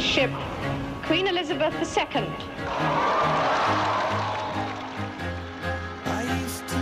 this ship Queen Elizabeth II. I used to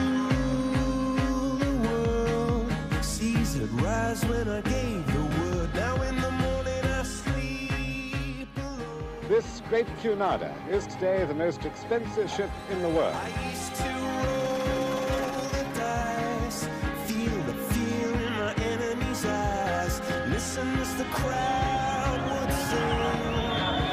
rule the world. Seas would rise when I gave the word. Now in the morning I sleep alone. This great Cunarder is today the most expensive ship in the world. I used to roll the dice, feel the fear in my enemy's eyes. Listen as the crowd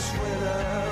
was when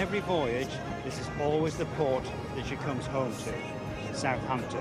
every voyage, this is always the port that she comes home to, Southampton.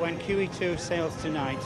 When QE2 sails tonight,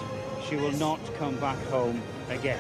she will not come back home again.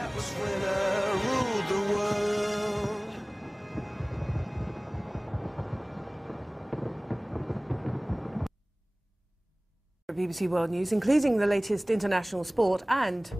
BBC World News, including the latest international sport and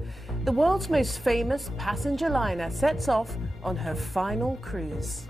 the world's most famous passenger liner sets off on her final cruise.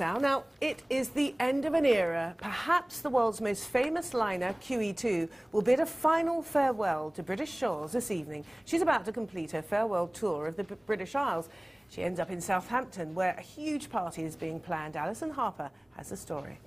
Now, it is the end of an era. Perhaps the world's most famous liner, QE2, will bid a final farewell to British shores this evening. She's about to complete her farewell tour of the B- British Isles. She ends up in Southampton, where a huge party is being planned. Alison Harper has the story.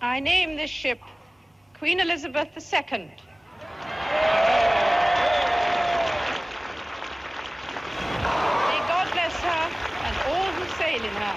I name this ship Queen Elizabeth II. May God bless her and all who sail in her.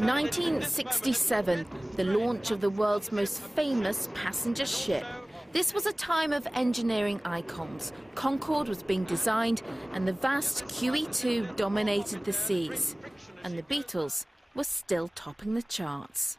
1967, the launch of the world's most famous passenger ship. This was a time of engineering icons. Concorde was being designed, and the vast QE2 dominated the seas. And the Beatles were still topping the charts.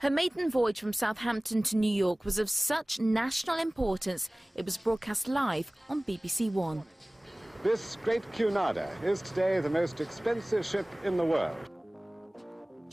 Her maiden voyage from Southampton to New York was of such national importance, it was broadcast live on BBC One. This great Cunarder is today the most expensive ship in the world.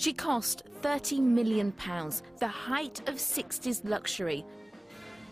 She cost £30 million, the height of 60s luxury.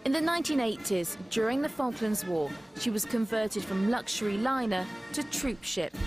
In the 1980s, during the Falklands War, she was converted from luxury liner to troop ship.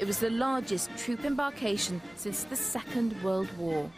It was the largest troop embarkation since the Second World War.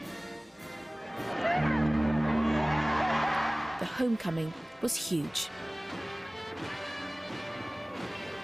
The homecoming was huge.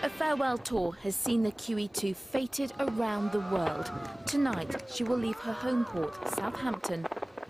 A farewell tour has seen the QE2 fated around the world. Tonight, she will leave her home port, Southampton,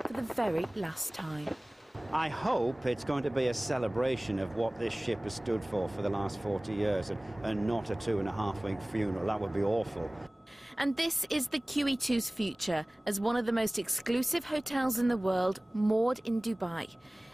for the very last time. I hope it's going to be a celebration of what this ship has stood for for the last 40 years and, and not a two and a half week funeral. That would be awful. And this is the QE2's future as one of the most exclusive hotels in the world, moored in Dubai.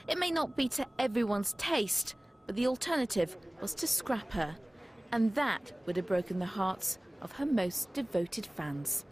It may not be to everyone's taste, but the alternative was to scrap her. And that would have broken the hearts of her most devoted fans.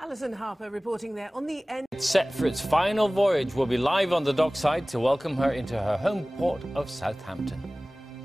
Alison Harper reporting there on the end. Set for its final voyage, will be live on the dockside to welcome her into her home port of Southampton.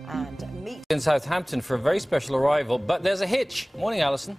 And meet In Southampton for a very special arrival, but there's a hitch. Morning, Alison.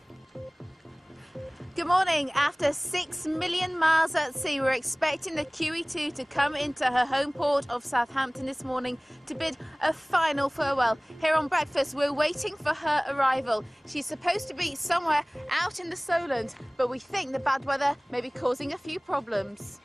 Good morning. After six million miles at sea, we're expecting the QE2 to come into her home port of Southampton this morning to bid a final farewell. Here on breakfast, we're waiting for her arrival. She's supposed to be somewhere out in the Solent, but we think the bad weather may be causing a few problems.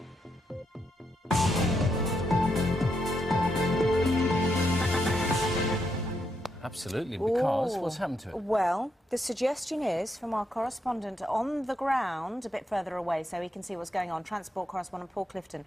Absolutely, because Ooh. what's happened to it? Well, the suggestion is from our correspondent on the ground, a bit further away, so he can see what's going on, transport correspondent Paul Clifton,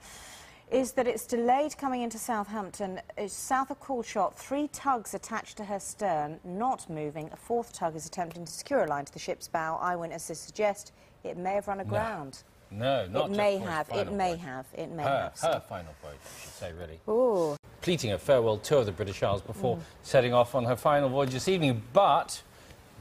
is that it's delayed coming into Southampton. It's south of Calshot, three tugs attached to her stern, not moving. A fourth tug is attempting to secure a line to the ship's bow. Eyewitnesses suggest it may have run aground. No, not it just may for its have, it may voyage. have, it may Her, have. her final voyage, I should say, really. Ooh. Completing a farewell tour of the British Isles before Mm. setting off on her final voyage this evening. But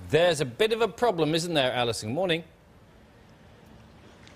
there's a bit of a problem, isn't there, Alison? Morning.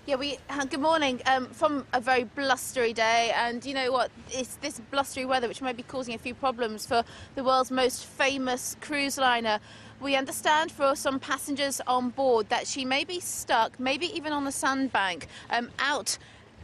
Yeah, we. Uh, good morning. Um, from a very blustery day, and you know what? It's this blustery weather which may be causing a few problems for the world's most famous cruise liner. We understand for some passengers on board that she may be stuck, maybe even on the sandbank, um, out.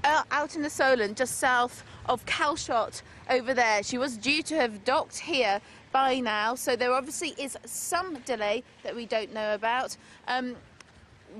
Uh, out in the Solent, just south of Calshot over there. She was due to have docked here by now, so there obviously is some delay that we don't know about. Um,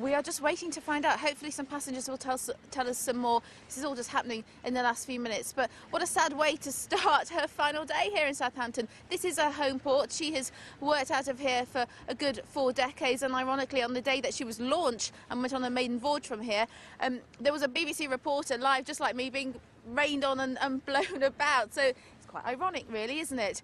we are just waiting to find out. Hopefully, some passengers will tell, us- tell us some more. This is all just happening in the last few minutes. But what a sad way to start her final day here in Southampton. This is her home port. She has worked out of here for a good four decades. And ironically, on the day that she was launched and went on a maiden voyage from here, um, there was a BBC reporter live, just like me, being rained on and, and blown about. So it's quite ironic, really, isn't it?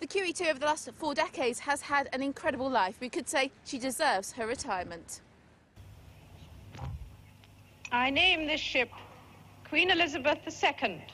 The QE2 over the last four decades has had an incredible life. We could say she deserves her retirement. I name this ship Queen Elizabeth II.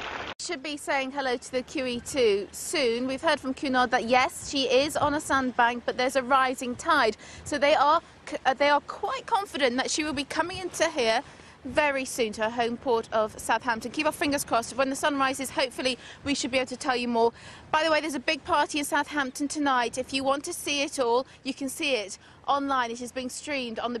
should be saying hello to the QE2 soon. We've heard from Cunard that yes, she is on a sandbank, but there's a rising tide. So they are uh, they are quite confident that she will be coming into here very soon to her home port of Southampton. Keep our fingers crossed. When the sun rises, hopefully we should be able to tell you more. By the way, there's a big party in Southampton tonight. If you want to see it all, you can see it online. It is being streamed on the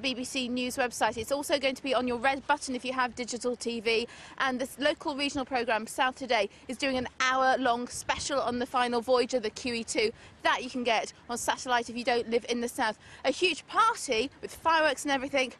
BBC News website. It's also going to be on your red button if you have digital TV. And this local regional programme, South Today, is doing an hour-long special on the final voyage of the QE2. That you can get on satellite if you don't live in the south. A huge party with fireworks and everything.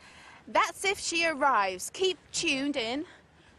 That's if she arrives. Keep tuned in.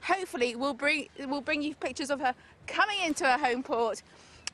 Hopefully, we'll bring we'll bring you pictures of her coming into her home port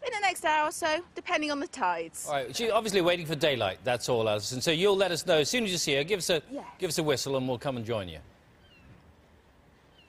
in the next hour or so, depending on the tides. All right, she's obviously waiting for daylight. That's all, Alison. So you'll let us know as soon as you see her. Give us a Yeah. give us a whistle, and we'll come and join you.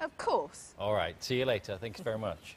Of course. All right. See you later. Thanks very much.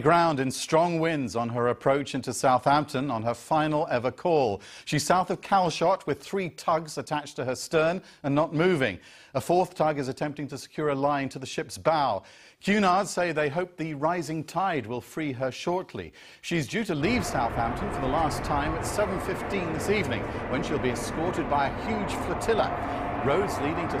Ground in strong winds on her approach into Southampton on her final ever call. She's south of Calshot with three tugs attached to her stern and not moving. A fourth tug is attempting to secure a line to the ship's bow. Cunard say they hope the rising tide will free her shortly. She's due to leave Southampton for the last time at 7.15 this evening when she'll be escorted by a huge flotilla. Roads leading to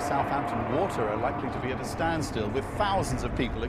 Southampton water are likely to be at a standstill with thousands of people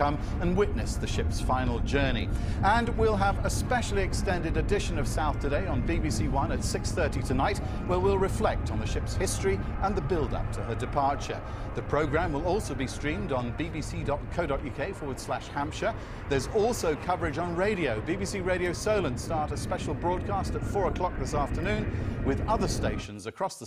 come and witness the ship's final journey. And we'll have a specially extended edition of South Today on BBC One at 6.30 tonight, where we'll reflect on the ship's history and the build-up to her departure. The programme will also be streamed on bbc.co.uk forward slash Hampshire. There's also coverage on radio. BBC Radio Solent start a special broadcast at 4 o'clock this afternoon, with other stations across the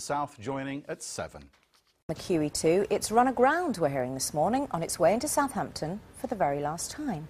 south joining at 7. The QE2, it's run aground, we're hearing this morning, on its way into Southampton for the very last time.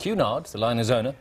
Cunard, the liner's owner,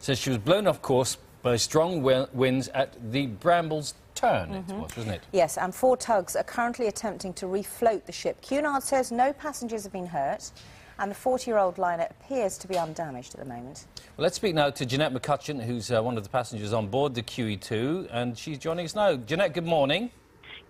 says she was blown off course by strong winds at the Brambles Turn, it was, wasn't it? Yes, and four tugs are currently attempting to refloat the ship. Cunard says no passengers have been hurt, and the 40-year-old liner appears to be undamaged at the moment. Well, let's speak now to Jeanette McCutcheon, who's uh, one of the passengers on board the QE2, and she's joining us now. Jeanette, good morning.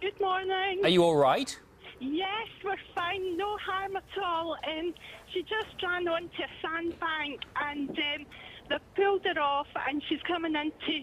Good morning. Are you all right? Yes, we're fine. No harm at all. Um, she just ran onto a sandbank and um, they pulled her off and she's coming into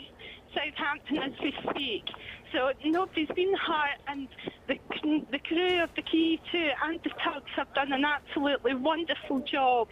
Southampton as we speak. So nobody's been hurt and the, the crew of the Key 2 and the tugs have done an absolutely wonderful job.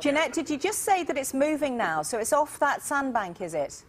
Jeanette, did you just say that it's moving now? So it's off that sandbank, is it?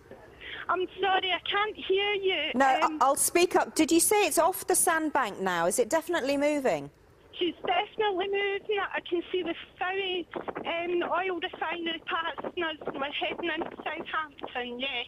I'm sorry, I can't hear you. No, I- Um, I'll speak up. Did you say it's off the sandbank now? Is it definitely moving? She's definitely moving. I can see the Fawley um, oil refinery passing us. We're heading into Southampton, yes.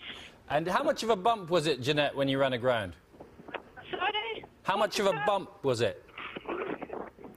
And how much of a bump was it, Jeanette, when you ran aground? Sorry? How much of a bump was it?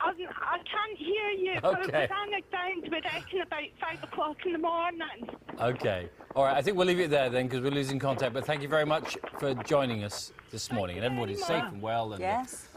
I, I can't hear you. but Okay. We ran it down to reckon about 5 o'clock in the morning. Okay. All right, I think we'll leave it there then because we're losing contact. But thank you very much for joining us this morning. And everybody's safe and well. And Yes.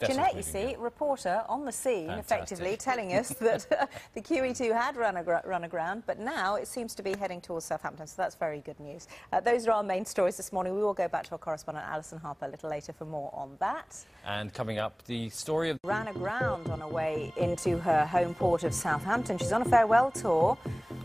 Vessels Jeanette, you see, reporter on the scene, Fantastic. effectively telling us that the QE2 had run, run aground, but now it seems to be heading towards Southampton, so that's very good news. Uh, those are our main stories this morning. We will go back to our correspondent Alison Harper a little later for more on that. And coming up, the story of Ran aground on her way into her home port of Southampton. She's on a farewell tour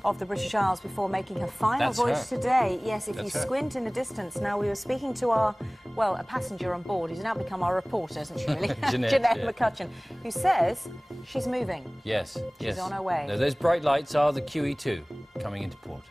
of the British Isles before making her final That's voyage her. today. Yes, if That's you her. squint in the distance. Now, we were speaking to our, well, a passenger on board who's now become our reporter, isn't she, really? Jeanette, yeah. McCutcheon, who says she's moving. Yes, yes. on her way. Now, those bright lights are the QE2 coming into port.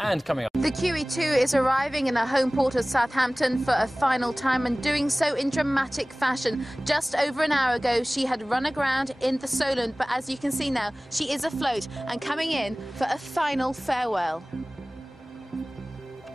And coming up. The QE2 is arriving in her home port of Southampton for a final time and doing so in dramatic fashion. Just over an hour ago, she had run aground in the Solent, but as you can see now, she is afloat and coming in for a final farewell.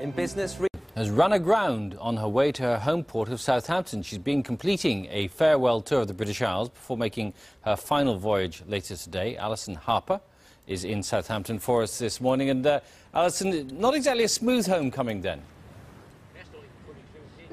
In business, has run aground on her way to her home port of Southampton. She's been completing a farewell tour of the British Isles before making her final voyage later today. Alison Harper is in Southampton for us this morning. And uh, Alison, not exactly a smooth homecoming then.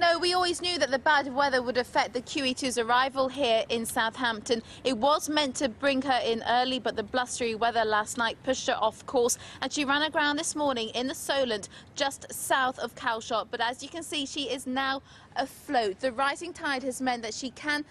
No, we always knew that the bad weather would affect the QE2's arrival here in Southampton. It was meant to bring her in early, but the blustery weather last night pushed her off course, and she ran aground this morning in the Solent, just south of Calshot. But as you can see, she is now afloat. The rising tide has meant that she can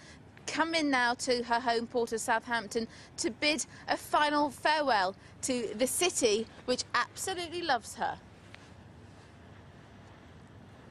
come in now to her home port of Southampton to bid a final farewell to the city, which absolutely loves her.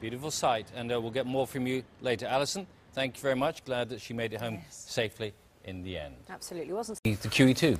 Beautiful sight, and uh, we'll get more from you later. Alison, thank you very much. Glad that she made it home safely in the end. Absolutely wasn't. The the QE2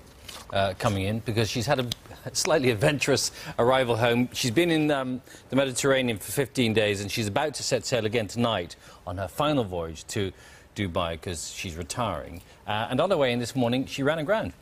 uh, coming in because she's had a slightly adventurous arrival home. She's been in um, the Mediterranean for 15 days and she's about to set sail again tonight on her final voyage to Dubai because she's retiring. Uh, and on her way in this morning, she ran aground.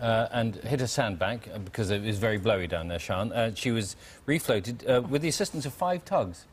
Uh, and hit a sandbank uh, because it was very blowy down there, Sean. Uh, she was refloated uh, with the assistance of five tugs,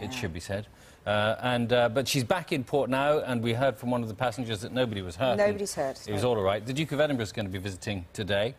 it should be said. Uh, and, uh, but she's back in port now, and we heard from one of the passengers that nobody was hurt. Nobody's hurt. It was all right. The Duke of Edinburgh is going to be visiting today.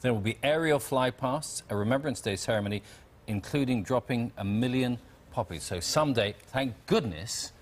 There will be aerial flypasts, a Remembrance Day ceremony, including dropping a million poppies. So someday, thank goodness,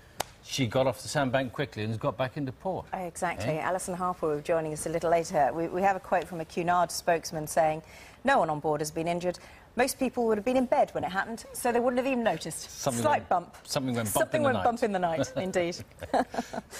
she got off the sandbank quickly and has got back into port. Exactly. Eh? Alison Harper will be joining us a little later. We, we have a quote from a Cunard spokesman saying, no one on board has been injured. Most people would have been in bed when it happened, so they wouldn't have even noticed. Something Slight went- bump. something went bump Something in the side. Something went night. bump in the night, indeed.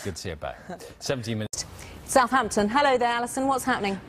Good to see you back. 17 minutes. Southampton. Hello there, Alison. What's happening?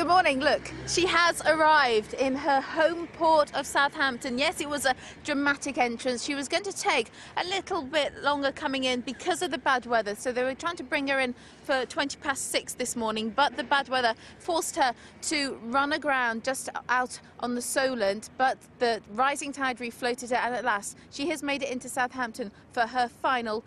Good morning. Look, she has arrived in her home port of Southampton. Yes, it was a dramatic entrance. She was going to take a little bit longer coming in because of the bad weather. So they were trying to bring her in for 20 past six this morning, but the bad weather forced her to run aground just out on the Solent. But the rising tide refloated her, and at last she has made it into Southampton for her final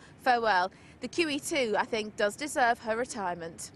farewell. The QE2, I think, does deserve her retirement.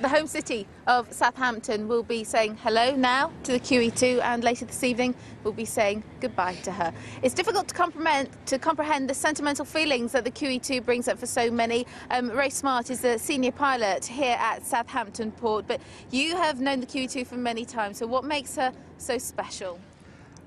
The home city of Southampton will be saying hello now to the QE2 and later this evening we'll be saying goodbye to her. It's difficult to comprehend, to comprehend the sentimental feelings that the QE2 brings up for so many. Um, Ray Smart is the senior pilot here at Southampton Port, but you have known the QE2 for many times, so what makes her so special?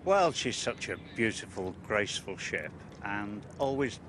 Well, she's such a beautiful, graceful ship and always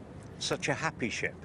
such a happy ship.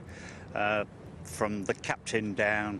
Uh, from the captain down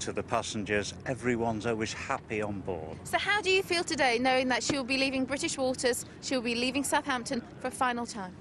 to the passengers, everyone's always happy on board. So how do you feel today knowing that she will be leaving British waters, she will be leaving Southampton for a final time?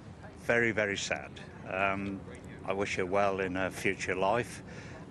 Very, very sad. Um, I wish her well in her future life,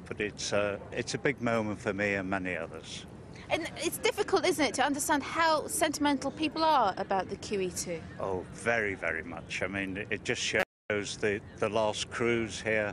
but it's, uh, it's a big moment for me and many others. And it's difficult, isn't it, to understand how sentimental people are about the QE2? Oh, very, very much. I mean, it- it just shows the, the last cruise here.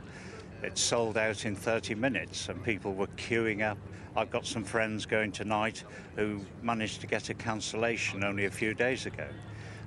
It sold out in 30 minutes and people were queuing up. I've got some friends going tonight who managed to get a cancellation only a few days ago.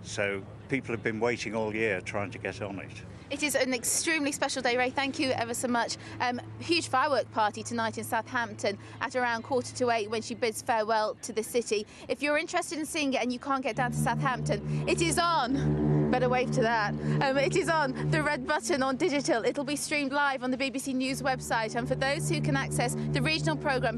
So people have been waiting all year trying to get on it. It is an extremely special day, Ray. Thank you ever so much. Um, huge firework party tonight in Southampton at around quarter to eight when she bids farewell to the city. If you're interested in seeing it and you can't get down to Southampton, it is on. Better wave to that. Um, it is on the red button on digital. It'll be streamed live on the BBC News website. And for those who can access the regional programme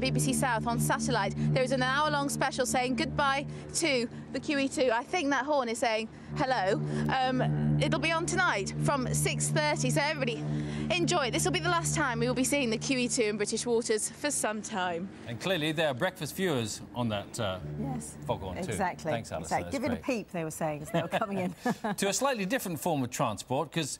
BBC South on satellite, there is an hour long special saying goodbye to the QE2. I think that horn is saying hello. Um, it'll be on tonight from 6.30, so everybody enjoy it. This will be the last time we will be seeing the QE2 in British waters for some time. And clearly there are breakfast viewers on that uh, Yes. foghorn too. Exactly. Thanks, Alison. exactly. That's Give it a peep, they were saying, as they were coming in. to a slightly different form of transport because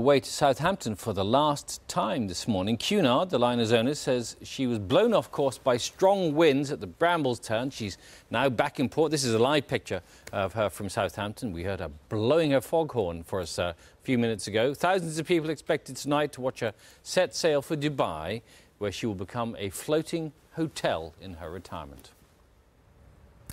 away to Southampton for the last time this morning. Cunard, the liner's owner, says she was blown off course by strong winds at the Brambles turn. She's now back in port. This is a live picture of her from Southampton. We heard her blowing her foghorn for us uh, a few minutes ago. Thousands of people expected tonight to watch her set sail for Dubai, where she will become a floating hotel in her retirement.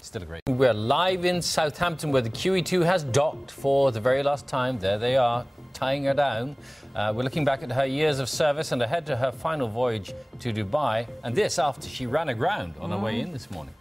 Still a great. We're live in Southampton where the QE2 has docked for the very last time. There they are, tying her down. Uh, we're looking back at her years of service and ahead to her final voyage to Dubai. And this after she ran aground on her way in this morning.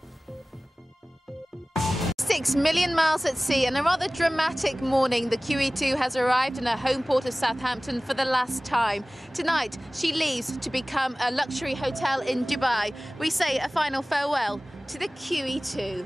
Six million miles at sea and a rather dramatic morning. The QE2 has arrived in her home port of Southampton for the last time. Tonight, she leaves to become a luxury hotel in Dubai. We say a final farewell to the E QE2.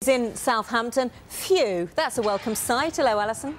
He's in Southampton. Phew, that's a welcome sight. Hello, Alison.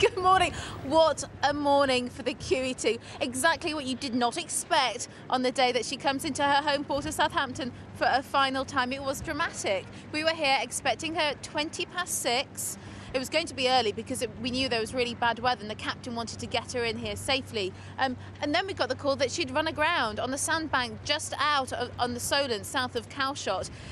Good morning. What a morning for the QE2. Exactly what you did not expect on the day that she comes into her home port of Southampton for a final time. It was dramatic. We were here expecting her at 20 past six. It was going to be early because it, we knew there was really bad weather and the captain wanted to get her in here safely. Um, and then we got the call that she'd run aground on the sandbank just out of, on the Solent, south of Calshot.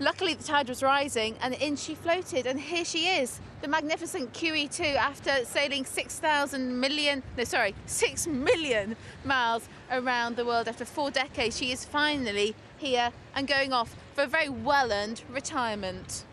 Luckily, the tide was rising and in she floated, and here she is, the magnificent QE2, after sailing 6,000 million, no, sorry, 6 million miles around the world after four decades. She is finally here and going off for a very well earned retirement.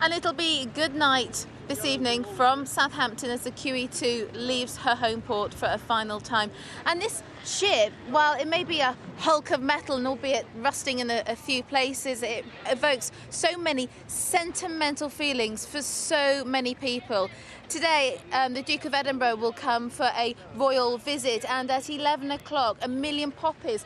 And it'll be good night this evening from Southampton as the QE2 leaves her home port for a final time. And this ship, while it may be a hulk of metal and albeit rusting in a, a few places, it evokes so many sentimental feelings for so many people. Today, um, the Duke of Edinburgh will come for a royal visit, and at 11 o'clock, a million poppies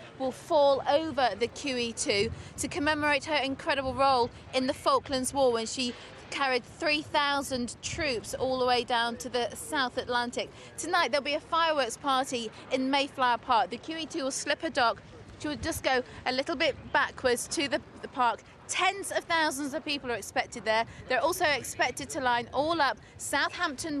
will fall over the QE2 to commemorate her incredible role in the Falklands War when she carried 3,000 troops all the way down to the South Atlantic. Tonight there'll be a fireworks party in Mayflower Park. The QE2 will slip a dock. She will just go a little bit backwards to the, the park. Tens of thousands of people are expected there. They're also expected to line all up Southampton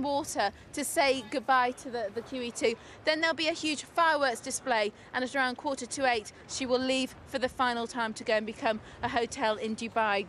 Water to say goodbye to the, the QE2. Then there'll be a huge fireworks display, and at around quarter to eight, she will leave for the final time to go and become a hotel in Dubai.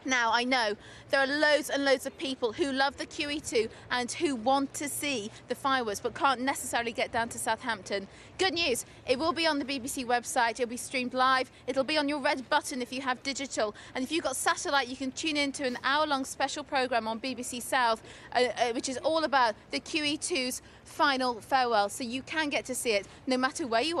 Now, I know there are loads and loads of people who love the QE2 and who want to see the fireworks but can't necessarily get down to Southampton. Good news, it will be on the BBC website, it'll be streamed live, it'll be on your red button if you have digital, and if you've got satellite, you can tune in to an hour long special programme on BBC South, uh, uh, which is all about the QE2's final farewell. So you can get to see it no matter where you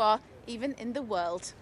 are, even in the world.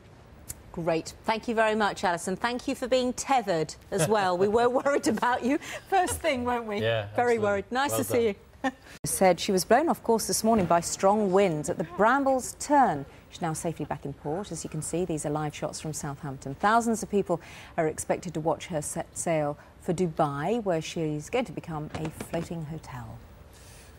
Great. Thank you very much, Alison. Thank you for being tethered as well. we were worried about you first thing, weren't we? Yeah, Very absolutely. worried. Nice Well to see you. Said she was blown off course this morning by strong winds at the Brambles Turn. She's now safely back in port. As you can see, these are live shots from Southampton. Thousands of people are expected to watch her set sail for Dubai, where she's going to become a floating hotel.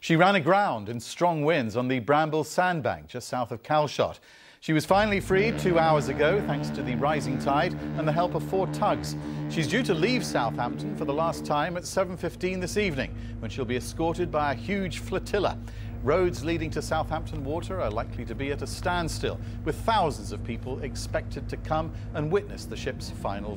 She ran aground in strong winds on the Bramble Sandbank just south of Calshot. She was finally freed two hours ago thanks to the rising tide and the help of four tugs. She's due to leave Southampton for the last time at 7.15 this evening when she'll be escorted by a huge flotilla. Roads leading to Southampton Water are likely to be at a standstill, with thousands of people expected to come and witness the ship's final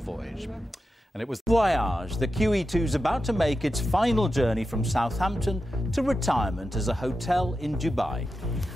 voyage. And it was Voyage, the QE2 is about to make its final journey from Southampton to retirement as a hotel in Dubai.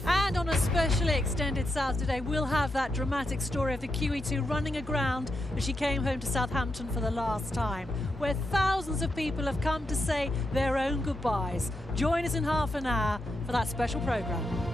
And on a specially extended South today, we'll have that dramatic story of the QE2 running aground as she came home to Southampton for the last time, where thousands of people have come to say their own goodbyes. Join us in half an hour for that special programme.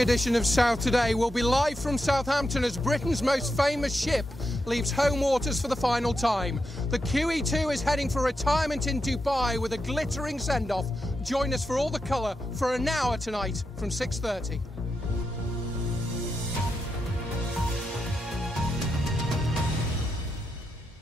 Edition of South Today will be live from Southampton as Britain's most famous ship leaves home waters for the final time. The QE2 is heading for retirement in Dubai with a glittering send-off. Join us for all the colour for an hour tonight from 6:30.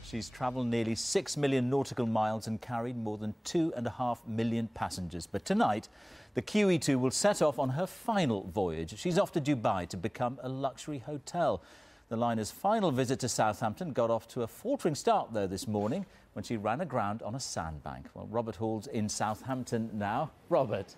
She's travelled nearly 6 million nautical miles and carried more than 2.5 million passengers. But tonight, the QE2 will set off on her final voyage. She's off to Dubai to become a luxury hotel. The liner's final visit to Southampton got off to a faltering start though, this morning when she ran aground on a sandbank. Well, Robert Hall's in Southampton now. Robert.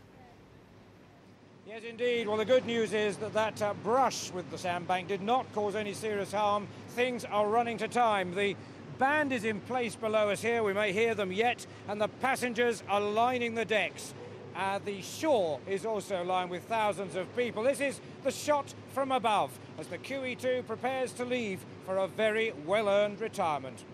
Yes, indeed. Well, the good news is that that uh, brush with the sandbank did not cause any serious harm. Things are running to time. The band is in place below us here. We may hear them yet. And the passengers are lining the decks. Uh, the shore is also lined with thousands of people. This is the shot from above as the QE2 prepares to leave for a very well-earned retirement.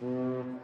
From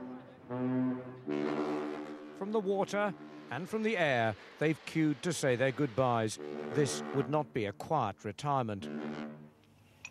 the water and from the air, they've queued to say their goodbyes. This would not be a quiet retirement.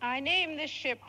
I name this ship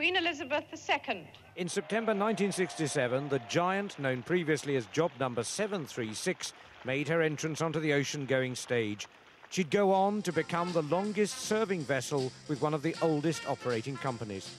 Queen Elizabeth II. In September 1967, the giant, known previously as Job Number 736, made her entrance onto the ocean-going stage. She'd go on to become the longest-serving vessel with one of the oldest operating companies.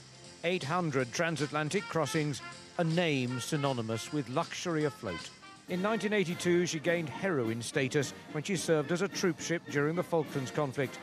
800 transatlantic crossings, a name synonymous with luxury afloat. In 1982, she gained heroine status when she served as a troopship during the Falklands conflict.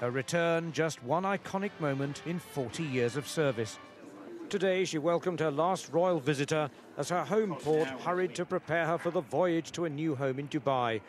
Her return, just one iconic moment in 40 years of service. Today, she welcomed her last royal visitor as her home port hurried to prepare her for the voyage to a new home in Dubai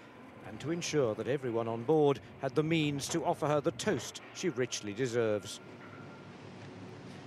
and to ensure that everyone on board had the means to offer her the toast she richly deserves.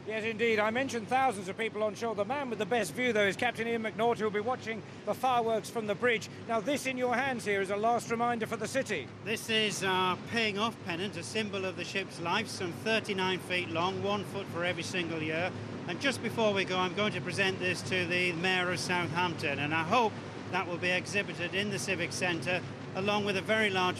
Yes, indeed. I mentioned thousands of people on shore. The man with the best view, though, is Captain Ian McNaught, who'll be watching the fireworks from the bridge. Now, this in your hands here is a last reminder for the city. This is our paying off pennant, a symbol of the ship's life, some 39 feet long, one foot for every single year. And just before we go, I'm going to present this to the Mayor of Southampton, and I hope that will be exhibited in the Civic Centre along with a very large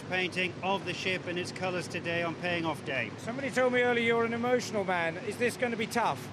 painting of the ship and its colours today on paying off day. Somebody told me earlier you're an emotional man. Is this going to be tough?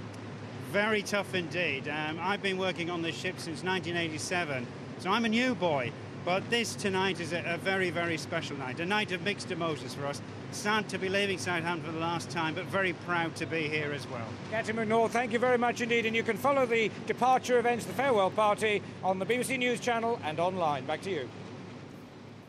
Very tough indeed. Um, I've been working on this ship since 1987, so I'm a new boy. But this tonight is a, a, very, very special night, a night of mixed emotions for us. Sad to be leaving Southampton for the last time, but very proud to be here as well. Captain McNaught, thank you very much indeed, and you can follow the departure events, the farewell party, on the BBC News channel and online. Back to you.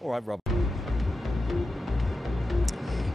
All right, Rob.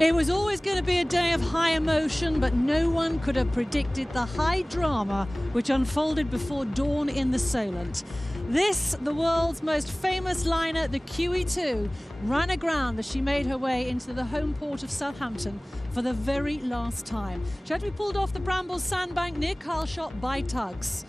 It was always going to be a day of high emotion, but no one could have predicted the high drama which unfolded before dawn in the Solent. This, the world's most famous liner, the QE2, ran aground as she made her way into the home port of Southampton for the very last time. She had to be pulled off the Brambles sandbank near Calshot by tugs.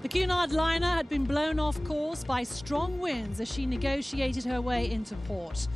The Cunard liner had been blown off course by strong winds as she negotiated her way into port.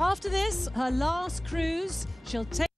After this, her last cruise, she'll take.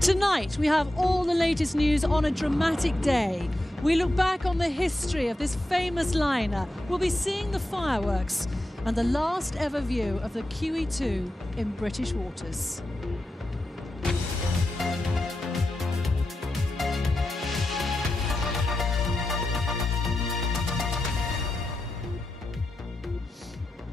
Tonight, we have all the latest news on a dramatic day. We look back on the history of this famous liner. We'll be seeing the fireworks and the last ever view of the QE2 in British waters.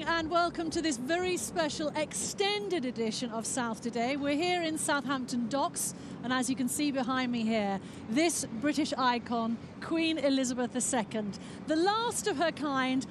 Evening and welcome to this very special extended edition of South Today. We're here in Southampton Docks, and as you can see behind me here, this British icon, Queen Elizabeth II, the last of her kind,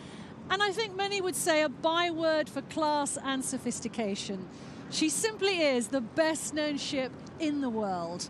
and I think many would say a byword for class and sophistication. She simply is the best known ship in the world.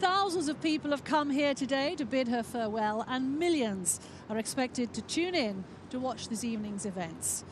Thousands of people have come here today to bid her farewell, and millions are expected to tune in to watch this evening's events.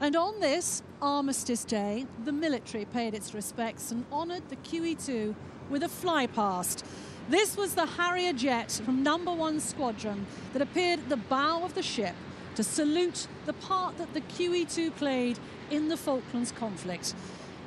And on this Armistice Day, the military paid its respects and honoured the QE2 with a flypast. This was the Harrier jet from Number One Squadron that appeared at the bow of the ship to salute the part that the QE2 played in the Falklands conflict.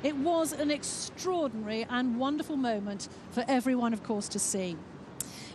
It was an extraordinary and wonderful moment for everyone, of course, to see.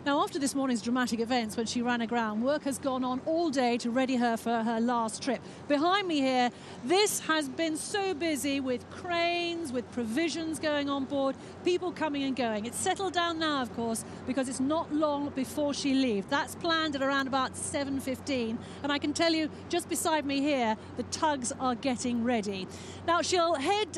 Now, after this morning's dramatic events when she ran aground, work has gone on all day to ready her for her last trip. Behind me here, this has been so busy with cranes, with provisions going on board, people coming and going. It's settled down now, of course, because it's not long before she leaves. That's planned at around about 7.15. And I can tell you, just beside me here, the tugs are getting ready. Now, she'll head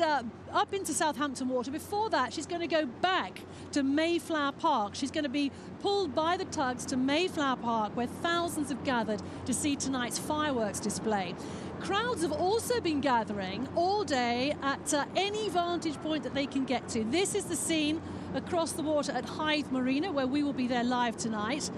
uh, up into Southampton Water. Before that, she's going to go back to Mayflower Park. She's going to be pulled by the tugs to Mayflower Park, where thousands have gathered to see tonight's fireworks display. Crowds have also been gathering all day at uh, any vantage point that they can get to. This is the scene across the water at Hythe Marina, where we will be there live tonight.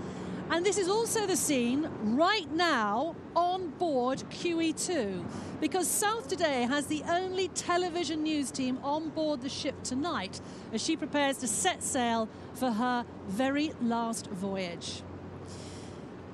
And this is also the scene right now on board QE2 because South Today has the only television news team on board the ship tonight as she prepares to set sail for her very last voyage.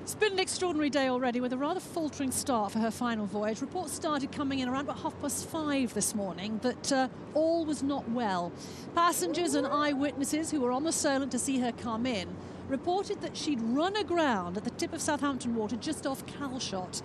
It's been an extraordinary day already with a rather faltering start for her final voyage. Reports started coming in around about half past five this morning that uh, all was not well. Passengers and eyewitnesses who were on the Solent to see her come in reported that she'd run aground at the tip of Southampton Water just off Calshot.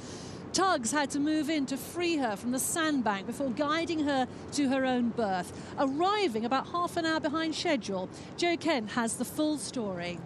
Tugs had to move in to free her from the sandbank before guiding her to her own berth, arriving about half an hour behind schedule. Joe Kent has the full story.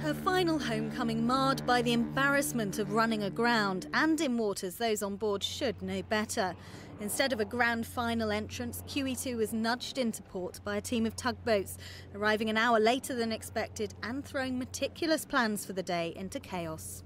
Her final homecoming marred by the embarrassment of running aground and in waters those on board should know better. Instead of a grand final entrance, QE2 was nudged into port by a team of tugboats, arriving an hour later than expected and throwing meticulous plans for the day into chaos.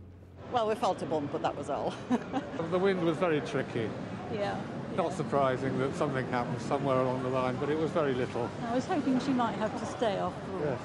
Well, we felt a bump, but that was all. The wind was very tricky. yeah. Not surprising that something happened somewhere along the line, but it was very little. I was hoping she might have to stay after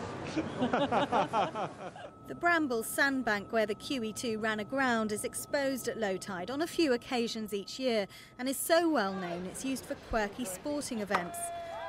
all. The Bramble sandbank where the QE2 ran aground is exposed at low tide on a few occasions each year and is so well known it's used for quirky sporting events.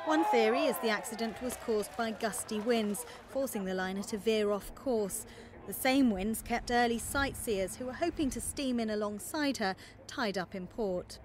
One theory is the accident was caused by gusty winds, forcing the liner to veer off course. The same winds kept early sightseers who were hoping to steam in alongside her tied up in port.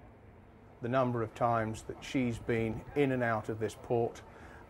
the number of times that she's been in and out of this port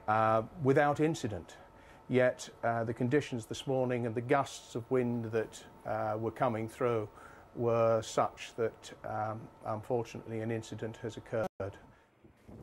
uh, without incident. Yet uh, the conditions this morning and the gusts of wind that uh, were coming through were such that um, unfortunately an incident has occurred.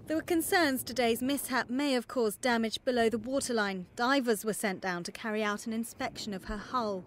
There were concerns today's mishap may have caused damage below the waterline. Divers were sent down to carry out an inspection of her hull.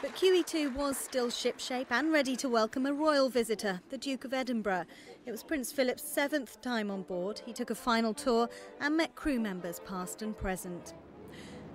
But QE2 was still shipshape and ready to welcome a royal visitor, the Duke of Edinburgh. It was Prince Philip's seventh time on board. He took a final tour and met crew members past and present.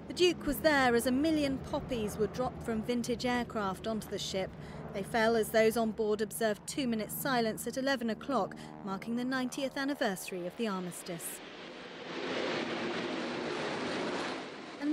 The Duke was there as a million poppies were dropped from vintage aircraft onto the ship. They fell as those on board observed two minutes silence at 11 o'clock, marking the 90th anniversary of the armistice.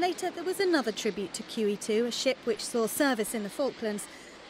Later there was another tribute to QE2, a ship which saw service in the Falklands.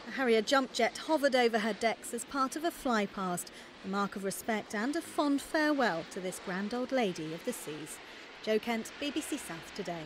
A Harrier jump jet hovered over her decks as part of a flypast, a mark of respect and a fond farewell to this grand old lady of the seas. Joe Kent, BBC South Today.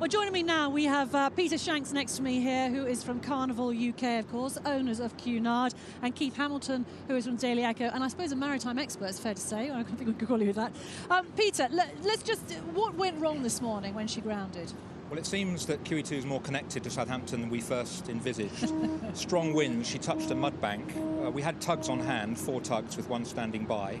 Well, joining me now, we have uh, Peter Shanks next to me here, who is from Carnival UK, of course, owners of Cunard, and Keith Hamilton, who is from Daily Echo, and I suppose a maritime expert, it's fair to say. I think we could call you that. Um, Peter, let, let's just. What went wrong this morning when she grounded? Well, it seems that QE2 is more connected to Southampton than we first envisaged. Strong winds, she touched a mud bank. Uh, we had tugs on hand, four tugs with one standing by,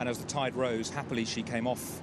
and as the tide rose, happily she came off.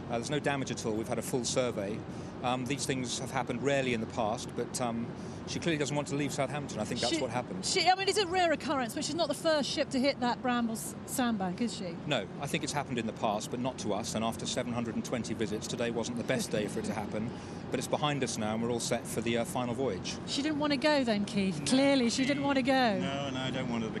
Uh, there's no damage at all. We've had a full survey. Um, these things have happened rarely in the past, but um, she clearly doesn't want to leave Southampton. I think that's She- what happened. She, I mean, it's a rare occurrence, but she's not the first ship to hit that Brambles sandbank, is she? No, I think it's happened in the past, but not to us. And after 720 visits, today wasn't the best day for it to happen. But it's behind us now, and we're all set for the uh, final voyage. She didn't want to go then, Keith. Clearly, she didn't want to go. No, no, I don't want her to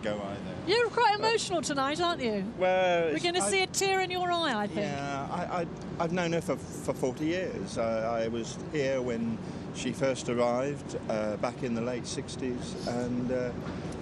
go either. You're quite emotional tonight, aren't you? Well, We're going to see a tear in your eye, I think. Yeah, I, I, I've known her for, for 40 years. I, I was here when she first arrived uh, back in the late 60s and uh,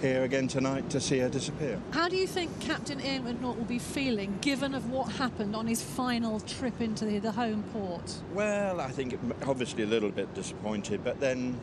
here again tonight to see her disappear. How do you think Captain Ian McNaught will be feeling, given of what happened on his final trip into the, the home port? Well, I think it- obviously a little bit disappointed, but then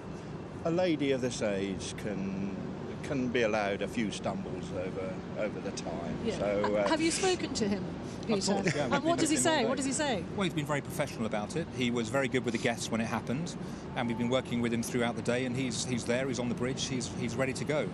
a lady of this age can can be allowed a few stumbles over over the time. Yeah. So uh, Have you spoken to him, Peter? course, yeah, and what does he with him all say? What does he say? Well, he's been very professional about it. He was very good with the guests when it happened, and we've been working with him throughout the day. And he's he's there. He's on the bridge. He's he's ready to go.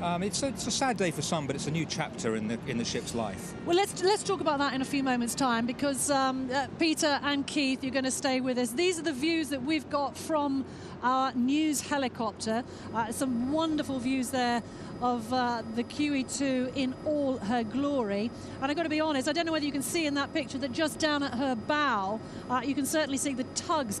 Um, it's, a, it's a sad day for some, but it's a new chapter in the in the ship's life. Well, let's let's talk about that in a few moments' time because um, uh, Peter and Keith, you're going to stay with us. These are the views that we've got from our news helicopter. Uh, some wonderful views there of uh, the QE2 in all her glory. And I've got to be honest, I don't know whether you can see in that picture that just down at her bow, uh, you can certainly see the tugs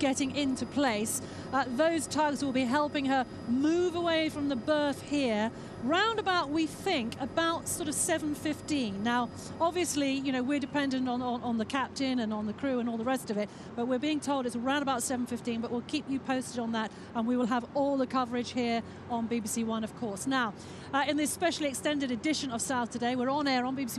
getting into place. Uh, those tugs will be helping her move away from the berth here round about we think about sort of 7.15 now obviously you know we're dependent on, on, on, the captain and on the crew and all the rest of it but we're being told it's around about 7.15 but we'll keep you posted on that and we will have all the coverage here on bbc one of course. Now uh, in this specially extended edition of south today we're on air on bbc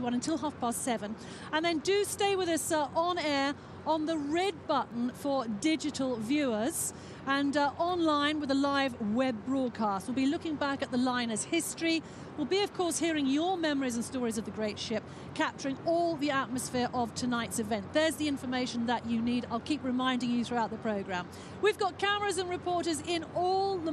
one until half past seven and then do stay with us uh, on air on the red button for digital viewers and uh, online with a live web broadcast. We'll be looking back at the liner's history. We'll be, of course, hearing your memories and stories of the great ship, capturing all the atmosphere of tonight's event. There's the information that you need. I'll keep reminding you throughout the programme. We've got cameras and reporters in all the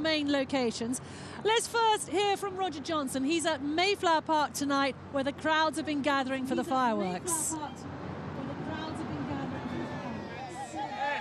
main locations. Let's first hear from Roger Johnson. He's at Mayflower Park tonight, where the crowds have been gathering for He's the fireworks.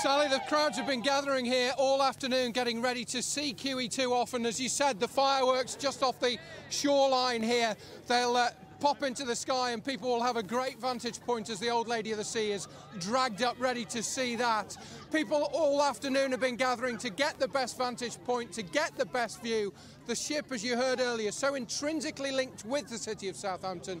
Sally, the crowds have been gathering here all afternoon getting ready to see QE2 off and as you said the fireworks just off the shoreline here they'll uh, pop into the sky and people will have a great vantage point as the old lady of the sea is dragged up ready to see that. People all afternoon have been gathering to get the best vantage point, to get the best view. The ship, as you heard earlier, so intrinsically linked with the city of Southampton.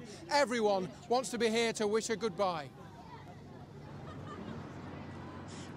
Everyone wants to be here to wish her goodbye.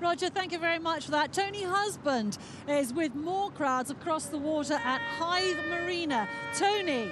Roger, thank you very much for that. Tony Husband is with more crowds across the water at Hythe Marina. Tony.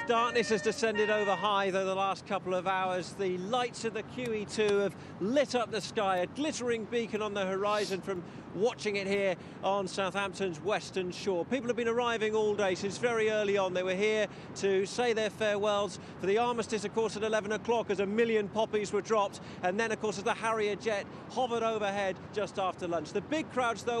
Darkness has descended over Hythe over the last couple of hours. The lights of the QE2 have lit up the sky, a glittering beacon on the horizon from watching it here on Southampton's western shore. People have been arriving all day since very early on. They were here to say their farewells for the armistice, of course, at 11 o'clock as a million poppies were dropped. And then, of course, as the Harrier jet hovered overhead just after lunch. The big crowds, though,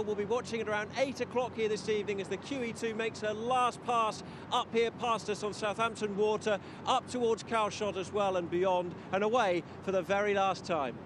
will be watching at around 8 o'clock here this evening as the QE2 makes her last pass up here past us on Southampton water, up towards Calshot as well and beyond, and away for the very last time.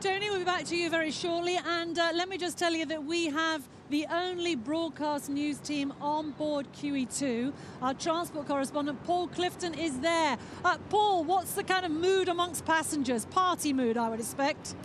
Tony, we'll be back to you very shortly. And uh, let me just tell you that we have the only broadcast news team on board QE2. Our transport correspondent, Paul Clifton, is there. Uh, Paul, what's the kind of mood amongst passengers? Party mood, I would expect.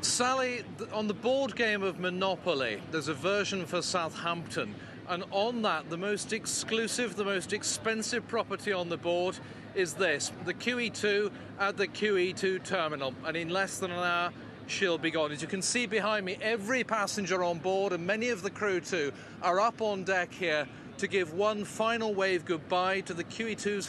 Sally, on the board game of Monopoly, there's a version for Southampton. And on that, the most exclusive, the most expensive property on the board is this the QE2 at the QE2 terminal. And in less than an hour, she'll be gone. As you can see behind me, every passenger on board and many of the crew too are up on deck here to give one final wave goodbye to the QE2's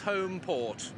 home port.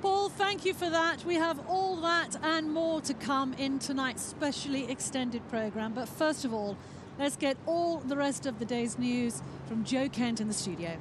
Paul, thank you for that. We have all that and more to come in tonight's specially extended programme. But first of all, let's get all the rest of the day's news from Joe Kent in the studio.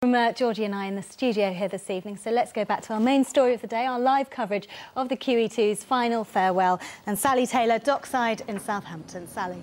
From uh, Georgie and I in the studio here this evening, so let's go back to our main story of the day, our live coverage of the QE2's final farewell. And Sally Taylor, dockside in Southampton. Sally.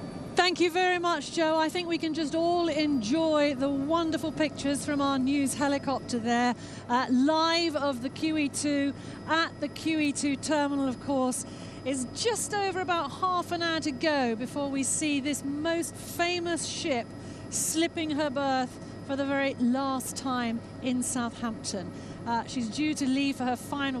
Thank you very much, Joe. I think we can just all enjoy the wonderful pictures from our news helicopter there, uh, live of the QE2 at the QE2 terminal, of course. It's just over about half an hour to go before we see this most famous ship slipping her berth for the very last time in Southampton. Uh, she's due to leave for her final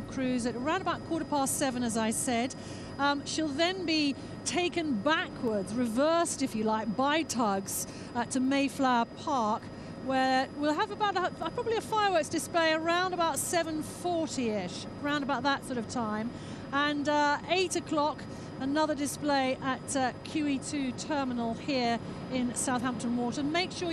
cruise at around about quarter past seven, as I said. Um, she'll then be taken backwards, reversed, if you like, by tugs uh, to Mayflower Park, where we'll have about a, probably a fireworks display around about 7.40ish, around about that sort of time. And uh, 8 o'clock, another display at uh, QE2 terminal here in Southampton Water. Make sure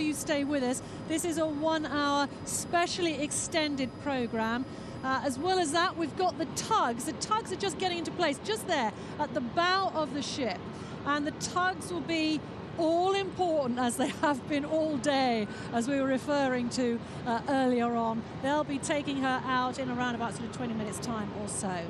you stay with us. This is a one hour specially extended programme. Uh, as well as that, we've got the tugs. The tugs are just getting into place just there at the bow of the ship. And the tugs will be all important as they have been all day, as we were referring to uh, earlier on. They'll be taking her out in around about sort of 20 minutes' time or so.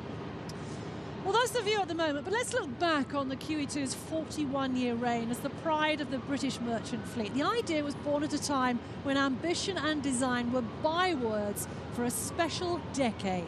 Well, that's the view at the moment, but let's look back on the QE2's 41 year reign as the pride of the British merchant fleet. The idea was born at a time when ambition and design were bywords for a special decade.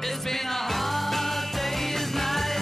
It's been a hard day's night,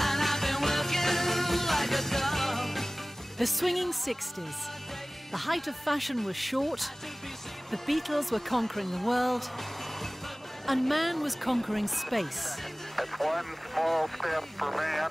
and I've been working like a dog. The swinging 60s. The height of fashion was short, the Beatles were conquering the world, and man was conquering space. It's one small step for man.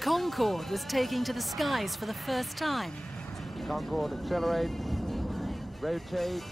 Concorde was taking to the skies for the first time, Concorde accelerate, rotate.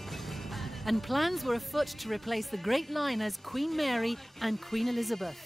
and plans were afoot to replace the great liners Queen Mary and Queen Elizabeth.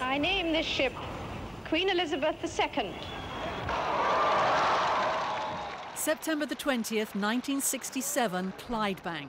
I name this ship Queen Elizabeth II. September the 20th, 1967, Clydebank.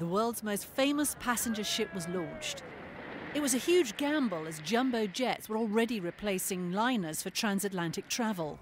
The world's most famous passenger ship was launched. It was a huge gamble as jumbo jets were already replacing liners for transatlantic travel.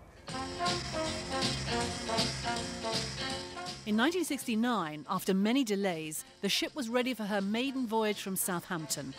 In 1969, after many delays, the ship was ready for her maiden voyage from Southampton,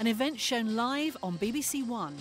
an event shown live on BBC One.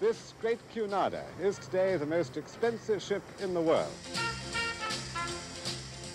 This great Cunarder is today the most expensive ship in the world.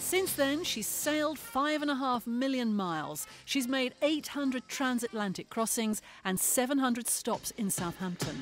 Since then, she's sailed five and a half million miles. She's made 800 transatlantic crossings and 700 stops in Southampton.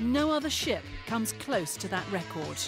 No other ship comes close to that record.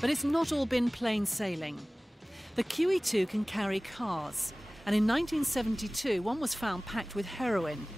But it's not all been plain sailing. The QE2 can carry cars, and in 1972, one was found packed with heroin.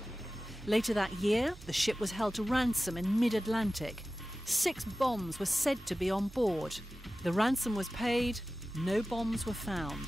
Later that year, the ship was held to ransom in mid Atlantic. Six bombs were said to be on board. The ransom was paid, no bombs were found.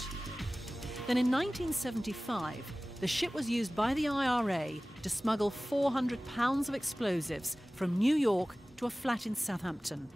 Then in 1975, the ship was used by the IRA to smuggle 400 pounds of explosives from New York to a flat in Southampton.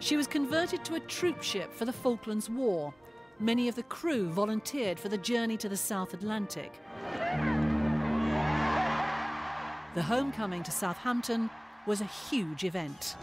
She was converted to a troop ship for the Falklands War. Many of the crew volunteered for the journey to the South Atlantic. The homecoming to Southampton was a huge event.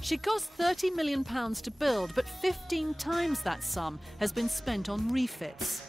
She cost £30 million to build, but 15 times that sum has been spent on refits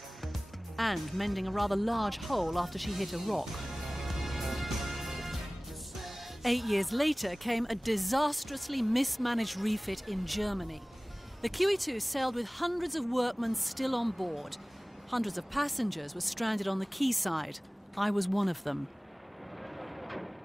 and mending a rather large hole after she hit a rock. Eight years later came a disastrously mismanaged refit in Germany. The QE2 sailed with hundreds of workmen still on board. Hundreds of passengers were stranded on the quayside. I was one of them.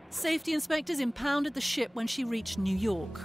Safety inspectors impounded the ship when she reached New York.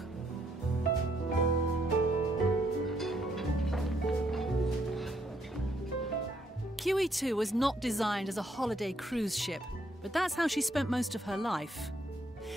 QE2 was not designed as a holiday cruise ship, but that's how she spent most of her life.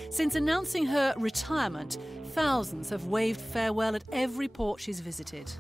Since announcing her retirement, thousands have waved farewell at every port she's visited.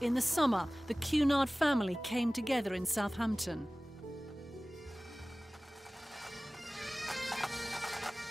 In the summer, the Cunard family came together in Southampton.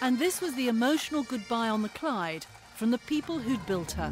And this was the emotional goodbye on the Clyde from the people who'd built her.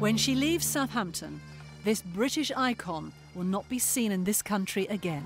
When she leaves Southampton, this British icon will not be seen in this country again.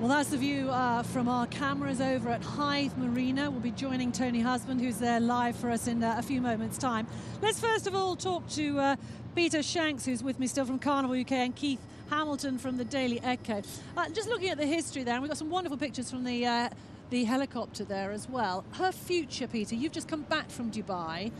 Well, that's the view uh, from our cameras over at Hythe Marina. We'll be joining Tony Husband, who's there live for us in uh, a few moments' time. Let's first of all talk to uh, Peter Shanks, who's with me still from Carnival UK, and Keith Hamilton from the Daily Echo. Uh, just looking at the history there, and we've got some wonderful pictures from the uh, the helicopter there as well. Her future, Peter, you've just come back from Dubai.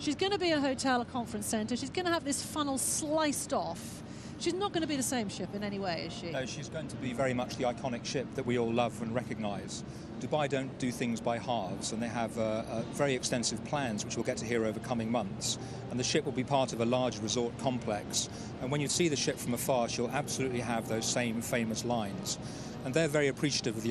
She's going to be a hotel, a conference centre. She's going to have this funnel sliced off. She's not going to be the same ship in any way, is she? No, she's going to be very much the iconic ship that we all love and recognise. Dubai don't do things by halves, and they have uh, uh, very extensive plans, which we'll get to hear over coming months. And the ship will be part of a large resort complex. And when you see the ship from afar, she'll absolutely have those same famous lines. And they're very appreciative of the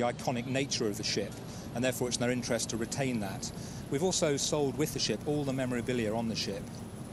iconic nature of the ship, and therefore it's in their interest to retain that. We've also sold with the ship all the memorabilia on the ship,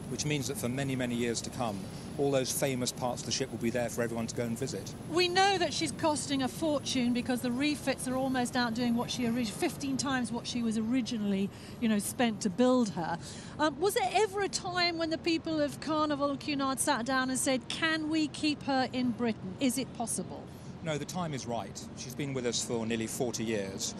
which means that for many, many years to come, all those famous parts of the ship will be there for everyone to go and visit. We know that she's costing a fortune because the refits are almost outdoing what she originally, 15 times what she was originally, you know, spent to build her. Um, was there ever a time when the people of Carnival and Cunard sat down and said, can we keep her in Britain? Is it possible? No, the time is right. She's been with us for nearly 40 years,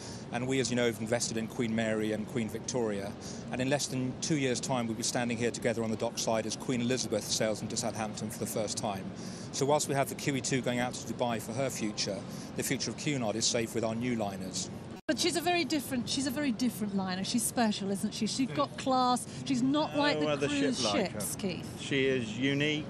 and we, as you know, have invested in Queen Mary and Queen Victoria. And in less than two years' time, we'll be standing here together on the dockside as Queen Elizabeth sails into Southampton for the first time. So, whilst we have the QE2 going out to Dubai for her future, the future of Cunard is safe with our new liners. But she's a very different. She's a very different liner. She's special, isn't she? She's got class. She's not uh, like the cruise ship like ships, Keith. She is unique.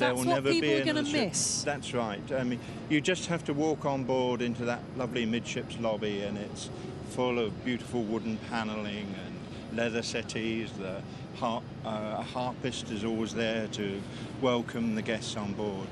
There That's will what never people be gonna miss. That's right. I mean, you just have to walk on board into that lovely midships lobby, and it's full of beautiful wooden paneling and leather settees. The harp, uh, a harpist is always there to welcome the guests on board.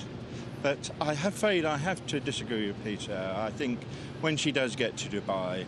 But I have afraid I have to disagree with Peter. I think when she does get to Dubai,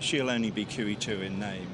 she'll only be QE2 in name.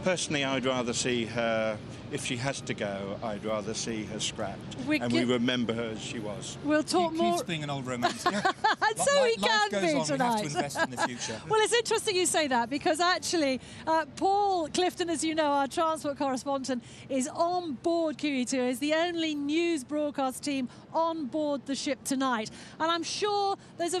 Personally, I'd rather see her, if she has to go, I'd rather see her scrapped. We and get- we remember her as she was. We'll talk He more. keeps being an old romancer. and so Li- he can goes be on, we have to tonight. invest in the future. well, it's interesting you say that because actually, uh, Paul Clifton, as you know, our transport correspondent, is on board QE2. Is the only news broadcast team on board the ship tonight, and I'm sure there's a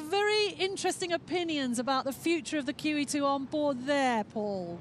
very interesting opinions about the future of the QE2 on board there, Paul.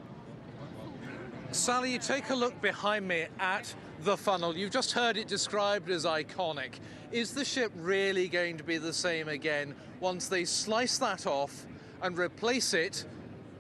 Sally, you take a look behind me at the funnel. You've just heard it described as iconic. Is the ship really going to be the same again once they slice that off and replace it?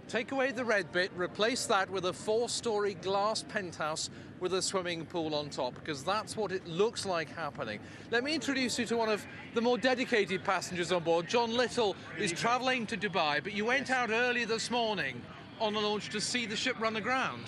Take away the red bit, replace that with a four story glass penthouse with a swimming pool on top, because that's what it looks like happening. Let me introduce you to one of the more dedicated passengers on board. John Little is travelling to Dubai, but you went out early this morning on a launch to see the ship run aground.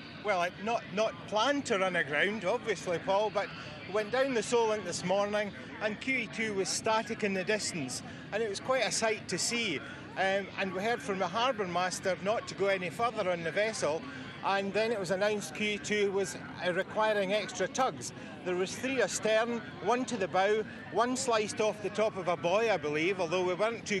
Well, not not planned to run aground, obviously, Paul, but went down the Solent this morning, and QE2 was static in the distance, and it was quite a sight to see. Um, and we heard from the harbour master not to go any further on the vessel, and then it was announced QE2 was uh, requiring extra tugs. There was three astern, one to the bow, one sliced off the top of a buoy, I believe, although we weren't too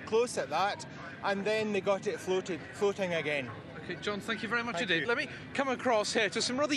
close at that, and then they got it floated, floating again. Okay, John, thank you very much Thank indeed. you. Let me come across here to some rather.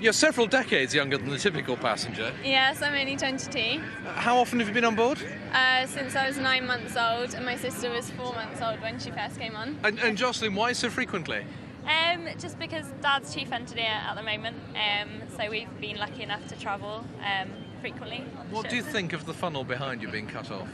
You're several decades younger than the typical passenger. Yes, I'm only 22. How often have you been on board? Uh, since I was nine months old, and my sister was four months old when she first came on. And, and Jocelyn, why so frequently? Um, just because Dad's chief engineer at the moment, um, so we've been lucky enough to travel um, frequently. on the What do you think of the funnel behind you being cut off?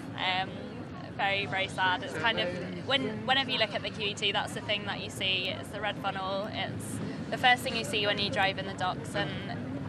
Very, very sad. It's kind of when whenever you look at the QE2, that's the thing that you see. It's the red funnel. It's the first thing you see when you drive in the docks, and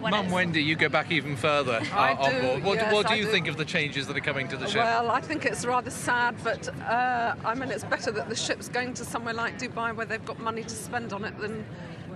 when Mum Wendy, you go back even further I uh, on do, board. What, yes, what do you do. think of the changes that are coming to the ship? Well, I think it's rather sad, but uh, I mean, it's better that the ship's going to somewhere like Dubai where they've got money to spend on it than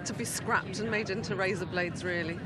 to be scrapped and made into razor blades, really.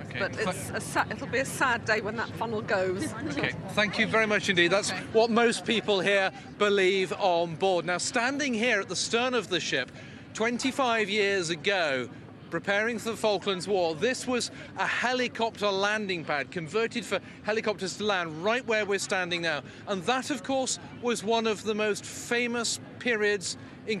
Okay. But it's a sa- it'll be a sad day when that funnel goes. Okay, thank you very much indeed. That's what most people here believe on board. Now, standing here at the stern of the ship, 25 years ago, preparing for the Falklands War, this was a helicopter landing pad converted for helicopters to land right where we're standing now. And that, of course, was one of the most famous periods in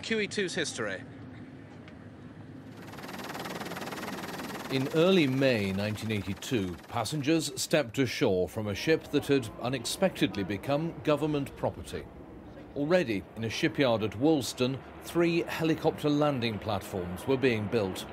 QE2's history. In early May 1982, passengers stepped ashore from a ship that had unexpectedly become government property. Already, in a shipyard at Woolston, three helicopter landing platforms were being built.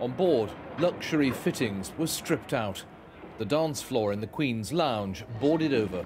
On board, luxury fittings were stripped out. The dance floor in the Queen's Lounge boarded over.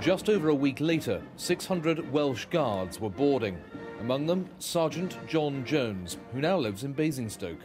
Just over a week later, 600 Welsh guards were boarding. Among them, Sergeant John Jones, who now lives in Basingstoke.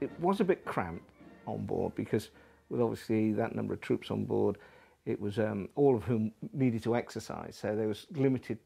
It was a bit cramped on board because with obviously that number of troops on board, it was um, all of whom needed to exercise. So there was limited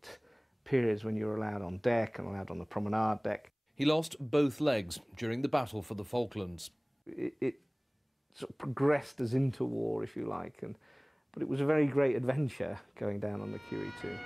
periods when you were allowed on deck and allowed on the promenade deck. He lost both legs during the battle for the Falklands. It, it sort of progressed as into war, if you like, and but it was a very great adventure going down on the E QE2.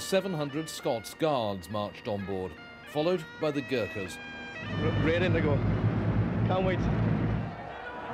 700 Scots guards marched on board, followed by the Gurkhas. Rear in to go. Can't wait.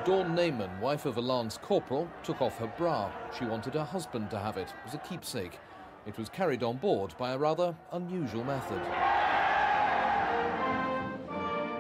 Dawn Neyman, wife of a Lance Corporal, took off her bra. She wanted her husband to have it as a keepsake. It was carried on board by a rather unusual method.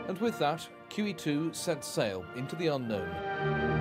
And with that, QE2 set sail into the unknown.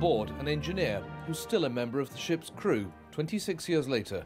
Board, an engineer who's still a member of the ship's crew 26 years later.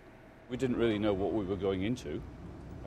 We didn't really know what we were going into.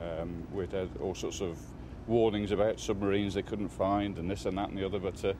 Um, we'd had all sorts of warnings about submarines they couldn't find and this and that and the other, but uh,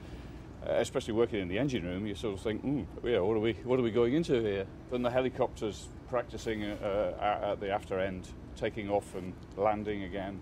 especially working in the engine room, you sort of think, hmm, yeah, what are we, what are we going into here? Then the helicopters practicing uh, at at the after end, taking off and landing again.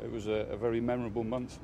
It was a, a very memorable month.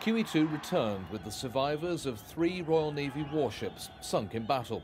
QE2 returned with the survivors of three Royal Navy warships sunk in battle.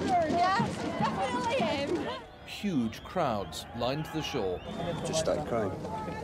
Yes, definitely him. Huge crowds lined the shore. Just started crying.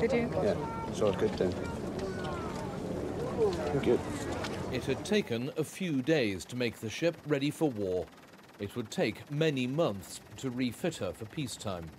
Did you? Yeah, so it's good then. Good. It had taken a few days to make the ship ready for war. It would take many months to refit her for peacetime.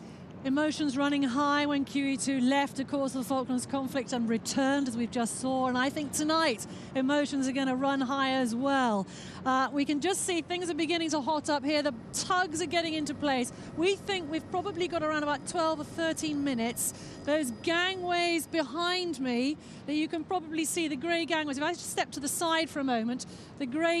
Emotions running high when QE2 left, of course, the Falklands conflict and returned, as we've just saw. And I think tonight emotions are going to run high as well. Uh, we can just see things are beginning to hot up here. The tugs are getting into place. We think we've probably got around about 12 or 13 minutes. Those gangways behind me, that you can probably see the grey gangways. If I just step to the side for a moment, the grey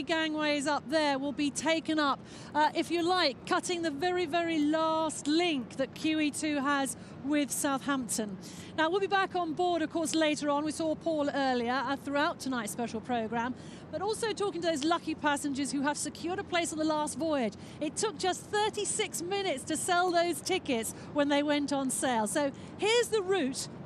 gangways up there will be taken up, uh, if you like, cutting the very, very last link that QE2 has with Southampton. Now, we'll be back on board, of course, later on. We saw Paul earlier uh, throughout tonight's special programme, but also talking to those lucky passengers who have secured a place on the last voyage. It took just 36 minutes to sell those tickets when they went on sale. So here's the route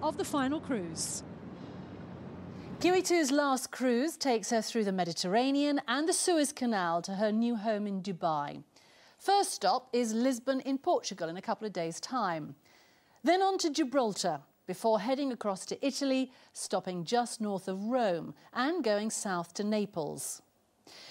of the final cruise. QE2's last cruise takes her through the Mediterranean and the Suez Canal to her new home in Dubai. First stop is Lisbon in Portugal in a couple of days' time. Then on to Gibraltar before heading across to Italy, stopping just north of Rome and going south to Naples.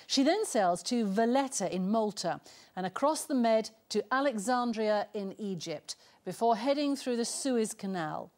She then sails to Valletta in Malta and across the Med to Alexandria in Egypt before heading through the Suez Canal.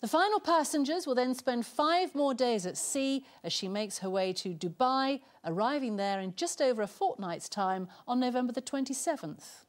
The final passengers will then spend five more days at sea as she makes her way to Dubai, arriving there in just over a fortnight's time on November the 27th.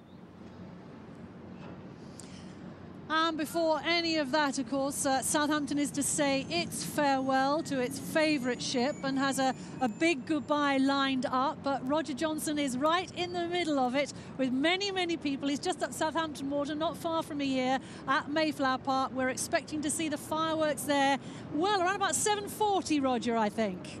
And before any of that, of course, uh, Southampton is to say its farewell to its favourite ship and has a, a big goodbye lined up. But Roger Johnson is right in the middle of it with many, many people. He's just at Southampton Water, not far from here at Mayflower Park. We're expecting to see the fireworks there, well, around about 7.40, Roger, I think.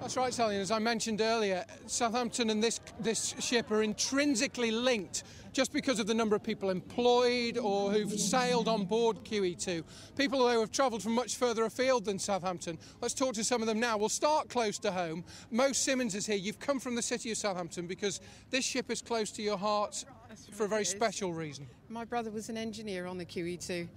That's right, Sally. As I mentioned earlier, Southampton and this, this ship are intrinsically linked just because of the number of people employed or who've sailed on board QE2. People who have travelled from much further afield than Southampton. Let's talk to some of them now. We'll start close to home. Mo Simmons is here. You've come from the city of Southampton because this ship is close to your heart for a very special reason. My brother was an engineer on the QE2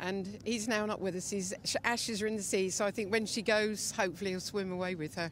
and he's now not with us. His ashes are in the sea, so I think when she goes, hopefully he'll swim away with her.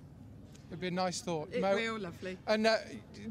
It'd be a nice thought. It will, lovely. And uh,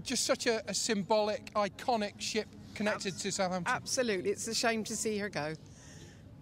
just such a, a symbolic, iconic ship connected to Southampton. Absolutely, it's a shame to see her go.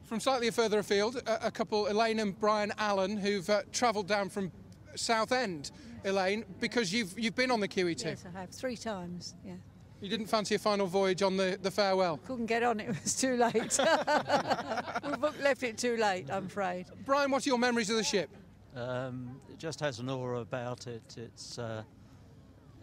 From slightly further afield, a, a couple, Elaine and Brian Allen, who've uh, travelled down from Southend, Elaine, because you've you've been on the QE2. Yes, I have three times. Yeah. You didn't fancy a final voyage on the, the farewell? Couldn't get on; it was too late. we booked left it too late. I'm afraid. Brian, what are your memories of the ship? Um, it just has an aura about it. It's uh,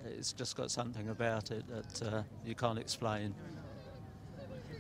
it's just got something about it that uh, you can't explain.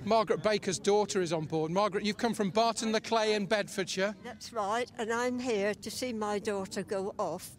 Margaret Baker's daughter is on board. Margaret, you've come from Barton le Clay in Bedfordshire. That's right, and I'm here to see my daughter go off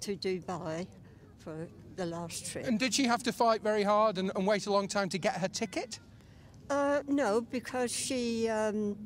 to Dubai for the last trip. And did she have to fight very hard and, and wait a long time to get her ticket? Uh, no, because she um,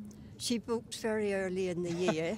she booked very early in the year.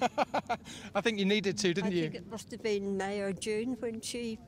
I think you needed to, didn't you? I you? think it must have been May or June when she.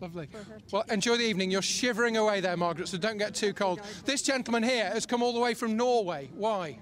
Lovely. Well, enjoy the evening. You're shivering away there, Margaret, so don't get too cold. This gentleman here has come all the way from Norway. Why?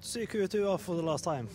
See QE2 off for the last time.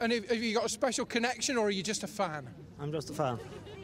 And have, have you got a special connection or are you just a fan? I'm just a fan.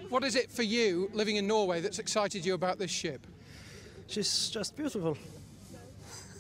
What is it for you, living in Norway, that's excited you about this ship? She's just beautiful.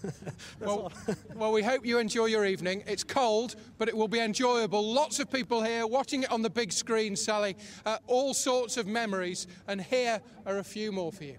well, well, we hope you enjoy your evening. It's cold, but it will be enjoyable. Lots of people here watching it on the big screen, Sally. Uh, all sorts of memories, and here are a few more for you.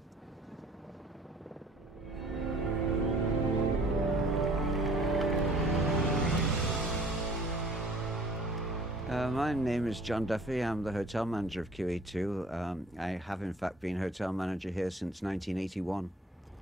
Uh, my name is John Duffy. I'm the hotel manager of QE2. Um, I have, in fact, been hotel manager here since 1981.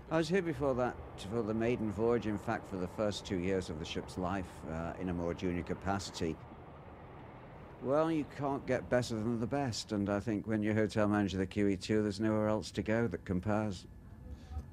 I was here before that, for the maiden voyage, in fact, for the first two years of the ship's life uh, in a more junior capacity. Well, you can't get better than the best, and I think when you're hotel manager of the QE2, there's nowhere else to go that compares.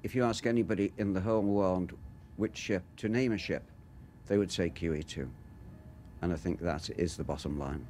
If you ask anybody in the whole world which ship, to name a ship, they would say QE2. And I think that is the bottom line.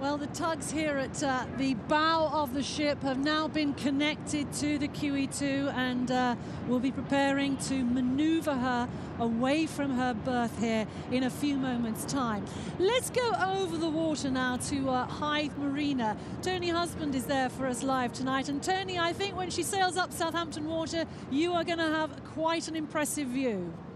Well, the tugs here at uh, the bow of the ship have now been connected to the QE2 and uh, will be preparing to maneuver her away from her berth here in a few moments' time. Let's go over the water now to uh, Hythe Marina. Tony Husband is there for us live tonight. And Tony, I think when she sails up Southampton water, you are going to have quite an impressive view.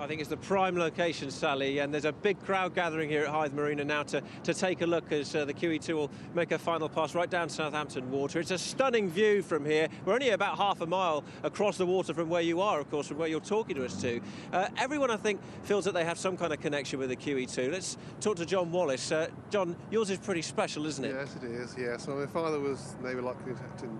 I think it's the prime location, Sally, and there's a big crowd gathering here at Hythe Marina now to, to take a look as uh, the QE2 will make a final pass right down Southampton water. It's a stunning view from here. We're only about half a mile across the water from where you are, of course, from where you're talking to us to. Uh, everyone, I think, feels that they have some kind of connection with the QE2. Let's talk to John Wallace. Uh, John, yours is pretty special, isn't it? Yes, it is, yes. Well, my father was Naval Architect in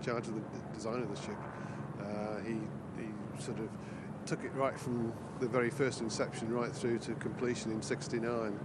charge of the design of the ship. Uh, he, he sort of took it right from the very first inception right through to completion in 69.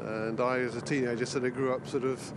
And I, as a teenager, sort of grew up sort of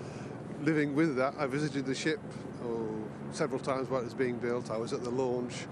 living with that. I visited the ship oh, several times while it was being built. I was at the launch.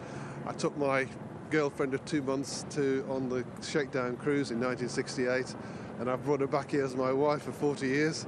I took my girlfriend of two months to on the shakedown cruise in 1968, and I've brought her back here as my wife for 40 years.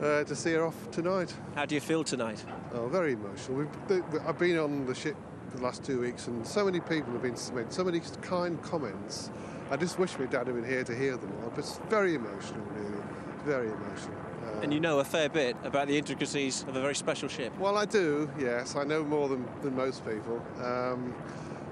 Uh, to see her off tonight. How do you feel tonight? Oh, very emotional. We've, I've been on the ship the last two weeks, and so many people have been made so many kind comments. I just wish my dad had been here to hear them all. But it's very emotional, really, very emotional. Uh, and you know a fair bit about the intricacies of a very special ship. Well, I do. Yes, I know more than, than most people. Um,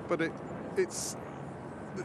but it, it's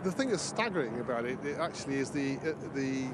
the thing that's staggering about it, it actually is the uh, the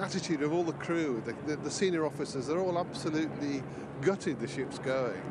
attitude of all the crew, the, the, the, senior officers. They're all absolutely gutted the ship's going.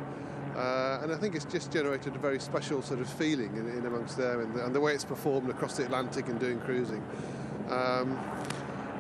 Uh, and I think it's just generated a very special sort of feeling in, in amongst them and the, and the, way it's performed across the Atlantic and doing cruising. Um,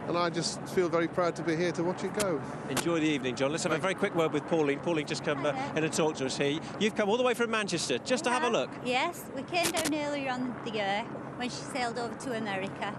and I just feel very proud to be here to watch it go. Enjoy the evening, John. Let's have a very quick word with Pauline. Pauline, just come uh, in and talk to us here. You've come all the way from Manchester just to have a look. Yes, we came down earlier on the year when she sailed over to America,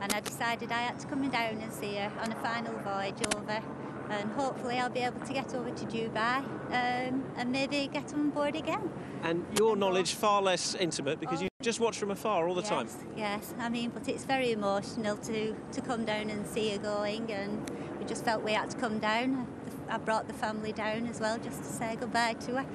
and I decided I had to come down and see her on a final voyage over and hopefully I'll be able to get over to Dubai um, and maybe get on board again. And your knowledge far less intimate because oh. you just watch from afar all the yes, time. Yes, I mean, but it's very emotional to, to come down and see her going, and we just felt we had to come down. I brought the family down as well just to say goodbye to her.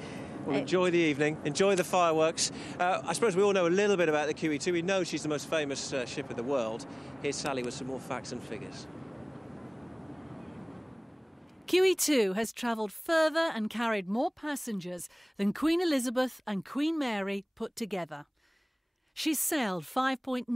Well, enjoy the evening, enjoy the fireworks. Uh, I suppose we all know a little bit about the QE2. We know she's the most famous uh, ship in the world. Here's Sally with some more facts and figures. QE2 has travelled further and carried more passengers than Queen Elizabeth and Queen Mary put together. She's sailed 5.9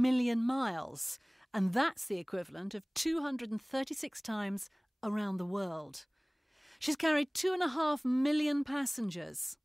million miles, and that's the equivalent of 236 times around the world. She's carried 2.5 million passengers,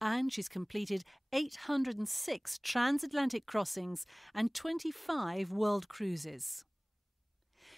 and she's completed 806 transatlantic crossings and 25 world cruises.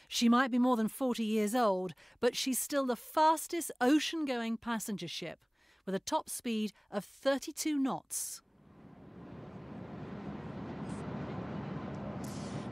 She might be more than 40 years old, but she's still the fastest ocean going passenger ship with a top speed of 32 knots.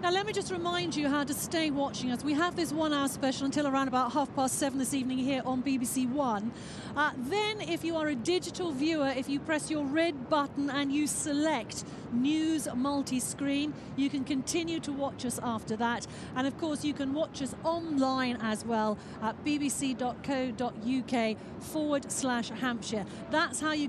Now, let me just remind you how to stay watching us. We have this one hour special until around about half past seven this evening here on BBC One. Uh, then, if you are a digital viewer, if you press your red button and you select News Multi Screen, you can continue to watch us after that. And of course, you can watch us online as well at bbc.co.uk forward slash Hampshire. That's how you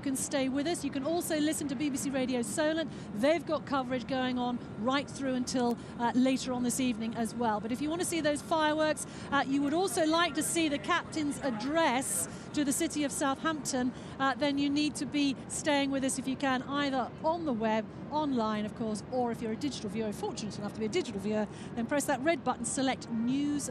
can stay with us. You can also listen to BBC Radio Solent. They've got coverage going on right through until uh, later on this evening as well. But if you want to see those fireworks, uh, you would also like to see the captain's address to the city of Southampton, uh, then you need to be staying with us if you can, either on the web, online, of course, or if you're a digital viewer, fortunate enough to be a digital viewer, then press that red button, select News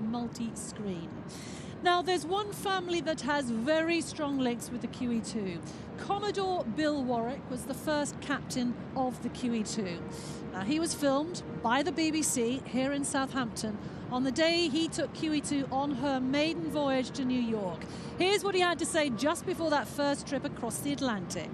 Multi Screen. Now, there's one family that has very strong links with the QE2. Commodore Bill Warwick was the first captain of the QE2. Now, he was filmed by the BBC here in Southampton on the day he took QE2 on her maiden voyage to New York. Here's what he had to say just before that first trip across the Atlantic.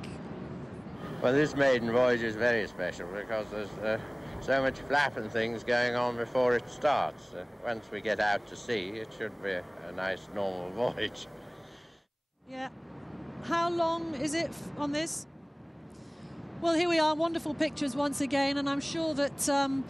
Well, this maiden voyage is very special because there's uh, so much flapping things going on before it starts. Uh, once we get out to sea, it should be a, a nice, normal voyage. Yeah. How long is it on this? Well, here we are, wonderful pictures once again, and I'm sure that um,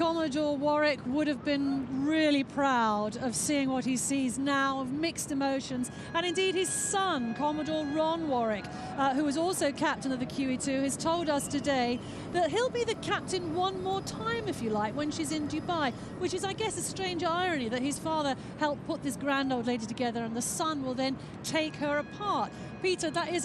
Commodore Warwick would have been really proud of seeing what he sees now, of mixed emotions. And indeed, his son, Commodore Ron Warwick, uh, who was also captain of the QE2, has told us today that he'll be the captain one more time, if you like, when she's in Dubai, which is, I guess, a strange irony that his father helped put this grand old lady together and the son will then take her apart. Peter, that is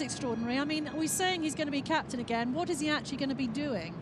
extraordinary. I mean, we're saying he's going to be captain again. What is he actually going to be doing?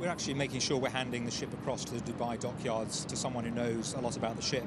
We're actually making sure we're handing the ship across to the Dubai dockyards to someone who knows a lot about the ship.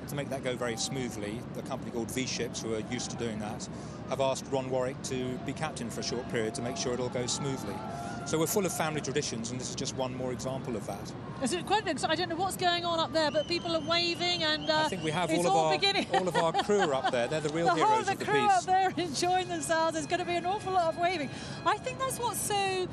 And to make that go very smoothly, the company called V Ships, who are used to doing that, have asked Ron Warwick to be captain for a short period to make sure it all goes smoothly. So we're full of family traditions, and this is just one more example of that. Is it quite I don't know what's going on up there, but people are waving, and uh, I think we have all, all, of our beginning. all of our crew are up there. They're the real the heroes of the, the crew piece. up there enjoying themselves. There's going to be an awful lot of waving. I think that's what's so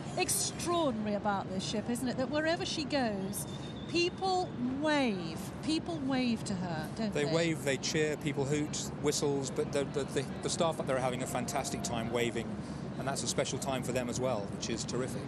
extraordinary about this ship, isn't it? That wherever she goes, people wave. People wave to her, don't they? They wave, they cheer, people hoot, whistles, but the, the, the, the staff up there are having a fantastic time waving, and that's a special time for them as well, which is terrific.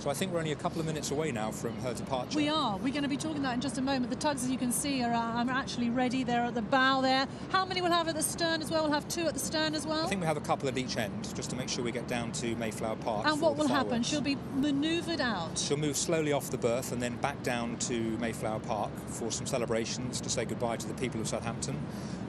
So I think we're only a couple of minutes away now from her departure. We are. We're going to be talking that in just a moment. The tugs, as you can see, are, uh, are actually ready. They're at the bow there. How many we'll have at the stern as well? We'll have two at the stern as well. I think we have a couple at each end, just to make sure we get down to Mayflower Park. And what will fireworks. happen? She'll be manoeuvred out. She'll move slowly off the berth and then back down to Mayflower Park for some celebrations to say goodbye to the people of Southampton.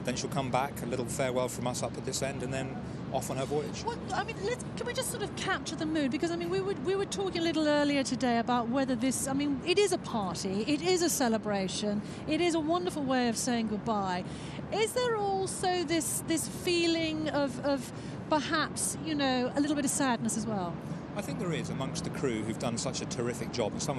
Then she'll come back, a little farewell from us up at this end, and then off on her voyage. I mean, let's, can we just sort of capture the mood? Because I mean, we were we were talking a little earlier today about whether this. I mean, it is a party, it is a celebration, it is a wonderful way of saying goodbye. Is there also this this feeling of of perhaps you know a little bit of sadness as well? I think there is amongst the crew who've done such a terrific job, and some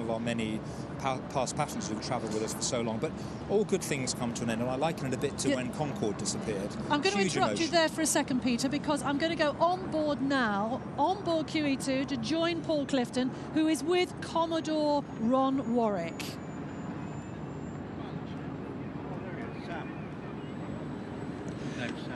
of our many pa- past passengers who've travelled with us for so long. But all good things come to an end, and I liken it a bit to Yeah. when Concorde disappeared. I'm going to Huge interrupt you there for a second, Peter, because I'm going to go on board now, on board QE2, to join Paul Clifton, who is with Commodore Ron Warwick.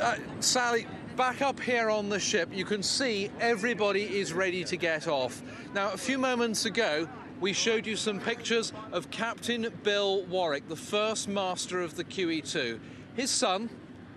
Uh, Sally, back up here on the ship, you can see everybody is ready to get off. Now, a few moments ago, we showed you some pictures of Captain Bill Warwick, the first master of the QE2. His son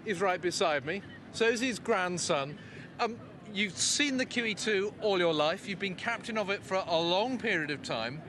is right beside me, so is his grandson. Um, you've seen the QE2 all your life, you've been captain of it for a long period of time.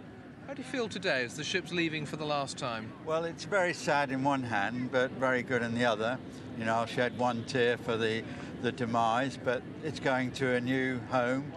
How do you feel today as the ship's leaving for the last time? Well, it's very sad in one hand, but very good in the other. You know, I'll shed one tear for the, the demise, but it's going to a new home,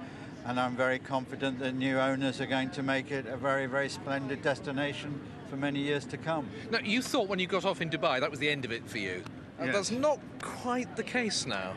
and I'm very confident that new owners are going to make it a very, very splendid destination for many years to come. Now, you thought when you got off in Dubai that was the end of it for you. Yes. That's not quite the case now.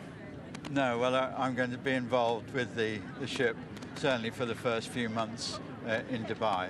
No, well, I, I'm going to be involved with the, the ship, certainly for the first few months uh, in Dubai.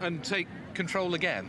And take control again?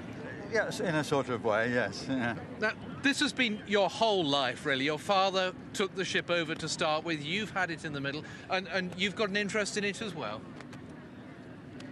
Yes, in a sort of way, yes. Yeah. Now, this has been your whole life, really. Your father took the ship over to start with, you've had it in the middle, and, and you've got an interest in it as well.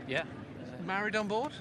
Yeah. Married on board?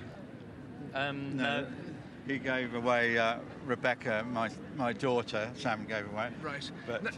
Um, No, he gave away uh, Rebecca, my my daughter. Sam gave away. Right. But Now,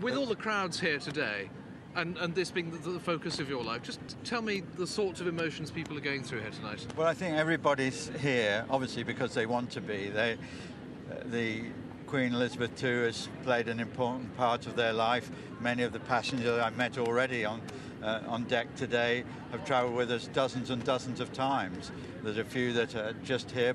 with all the crowds here today, and, and this being the, the focus of your life, just tell me the sorts of emotions people are going through here tonight. well, I think everybody's here, obviously because they want to be. They, uh, the Queen Elizabeth II has played an important part of their life. Many of the passengers I've met already on uh, on deck today have travelled with us dozens and dozens of times. There's a few that are just here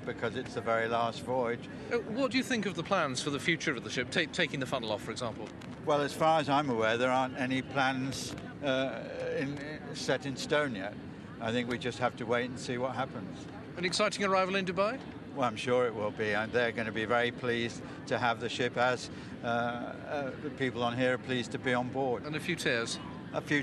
because it's the very last voyage. Uh, What do you think of the plans for the future of the ship, ta- taking the funnel off, for example? Well, as far as I'm aware, there aren't any plans uh, in, set in stone yet. I think we just have to wait and see what happens. An exciting arrival in Dubai? Well, I'm sure it will be, and they're going to be very pleased to have the ship, as uh, uh, the people on here are pleased to be on board. And a few tears. A few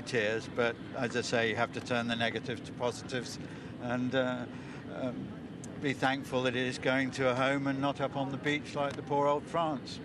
tears, but as I say, you have to turn the negatives to positives, and uh, um, be thankful that it is going to a home and not up on the beach like the poor old France.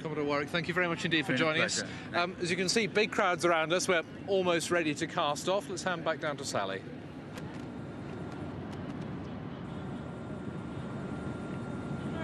Commodore Warwick, thank you very much indeed for Been joining us. Um, as you can see, big crowds around us. We're almost ready to cast off. Let's hand back down to Sally.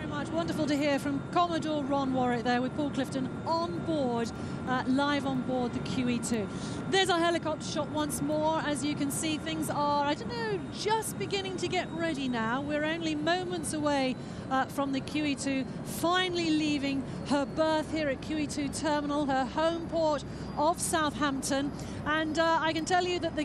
very much. Wonderful to hear from Commodore Ron Warwick there with Paul Clifton on board, uh, live on board the QE2. There's our helicopter shot once more. As you can see, things are, I don't know, just beginning to get ready now. We're only moments away uh, from the QE2 finally leaving her berth here at QE2 Terminal, her home port of Southampton. And uh, I can tell you that the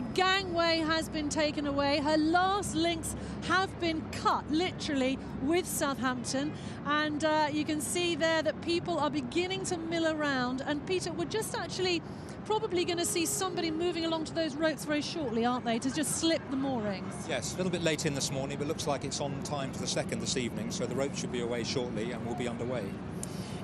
gangway has been taken away. Her last links have been cut, literally, with Southampton. And uh, you can see there that people are beginning to mill around. And Peter, we're just actually probably going to see somebody moving along to those ropes very shortly, aren't they, to just slip the moorings? Yes, a little bit late in this morning, but looks like it's on time for the second this evening, so the rope should be away shortly and we'll be underway.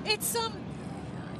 It's um,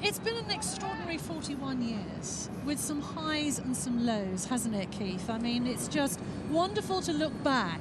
it's been an extraordinary 41 years with some highs and some lows, hasn't it, Keith? I mean, it's just wonderful to look back.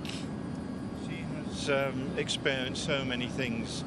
Has um, experienced so many things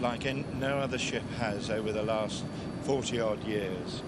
like no other ship has over the last 40 odd years.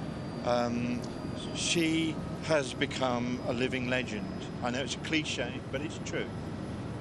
Um, she has become a living legend. I know it's a cliche, but it's true.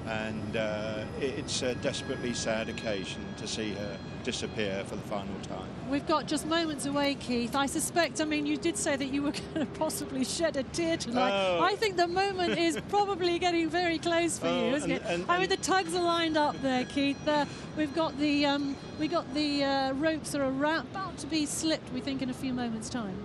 And uh, it's a desperately sad occasion to see her disappear for the final time. We've got just moments away, Keith. I suspect, I mean, you did say that you were going to possibly shed a tear tonight. Oh. I think the moment is probably getting very close for Oh, you, isn't and- it? and- I mean, the tugs are lined up there, Keith. Uh, we've got the um, we got the uh, ropes that are around, about to be slipped. We think in a few moments' time.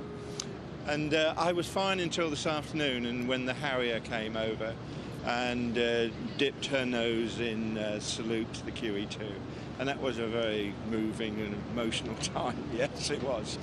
And uh, I was fine until this afternoon, and when the Harrier came over and uh, dipped her nose in uh, salute to the QE2. And that was a very moving and emotional time. Yes, it was.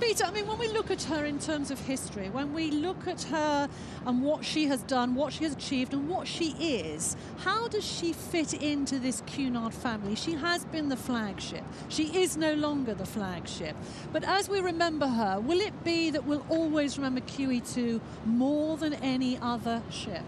Peter, I mean, when we look at her in terms of history, when we look at her and what she has done, what she has achieved, and what she is, how does she fit into this Cunard family? She has been the flagship. She is no longer the flagship. But as we remember her, will it be that we'll always remember QE2 more than any other ship?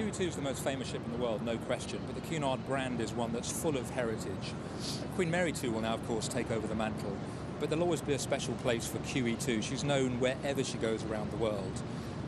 QE2 is the most famous ship in the world, no question, but the Cunard brand is one that's full of heritage. Queen Mary 2 will now, of course, take over the mantle, but there'll always be a special place for QE2. She's known wherever she goes around the world.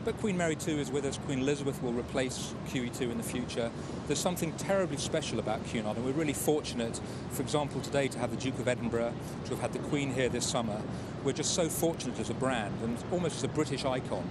But Queen Mary 2 is with us. Queen Elizabeth will replace QE2 in the future. There's something terribly special about Cunard, and we're really fortunate, for example, today to have the Duke of Edinburgh, to have had the Queen here this summer. We're just so fortunate as a brand and almost as a British icon.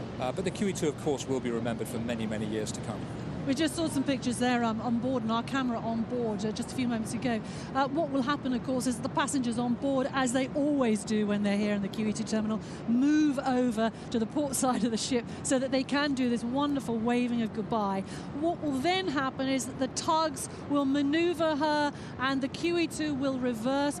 Uh, but the QE2, of course, will be remembered for many, many years to come. We just saw some pictures there um, on board and our camera on board uh, just a few moments ago. Uh, what will happen, of course, is the passengers on board, as they always do when they're here in the QE2 terminal, move over to the port side of the ship so that they can do this wonderful waving of goodbye. What will then happen is that the tugs will maneuver her and the QE2 will reverse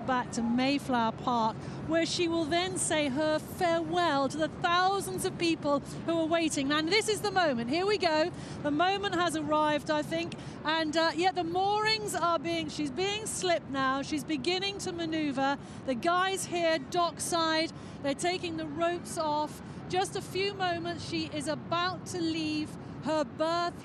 back to Mayflower Park where she will then say her farewell to the thousands of people who are waiting. And this is the moment. Here we go. The moment has arrived, I think. And uh, yeah, the moorings are being, she's being slipped now. She's beginning to maneuver. The guys here, dockside, they're taking the ropes off. Just a few moments, she is about to leave her berth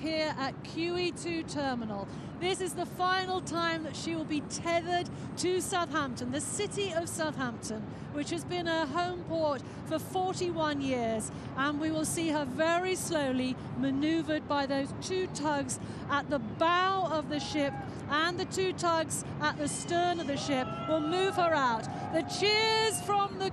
here at QE2 Terminal. This is the final time that she will be tethered to Southampton, the city of Southampton, which has been her home port for 41 years. And we will see her very slowly maneuvered by those two tugs at the bow of the ship and the two tugs at the stern of the ship will move her out. The cheers from the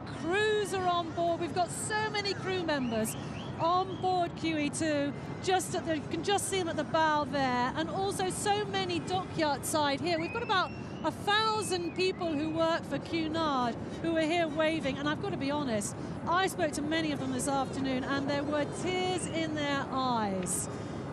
crews are on board. We've got so many crew members on board QE2. Just at the, you can just see them at the bow there, and also so many dockyard side here. We've got about a thousand people who work for Cunard who are here waving. And I've got to be honest, I spoke to many of them this afternoon, and there were tears in their eyes.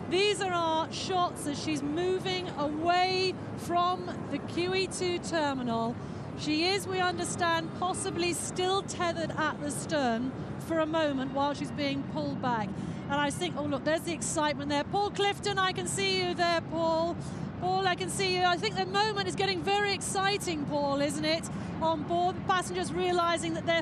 These are our shots as she's moving away from the QE2 terminal. She is, we understand, possibly still tethered at the stern for a moment while she's being pulled back. And I think, oh, look, there's the excitement there. Paul Clifton, I can see you there, Paul. Paul, I can see you. I think the moment is getting very exciting, Paul, isn't it? On board, passengers realizing that they're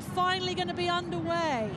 finally going to be underway.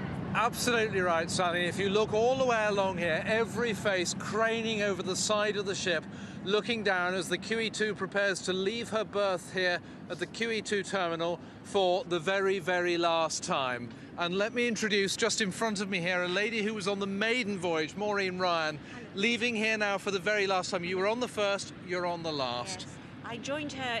Absolutely right, Sally. If you look all the way along here, every face craning over the side of the ship, looking down as the QE2 prepares to leave her berth here at the QE2 terminal for the very, very last time. And let me introduce just in front of me here a lady who was on the maiden voyage, Maureen Ryan, leaving here now for the very last time. You were on the first, you're on the last. Yes. I joined her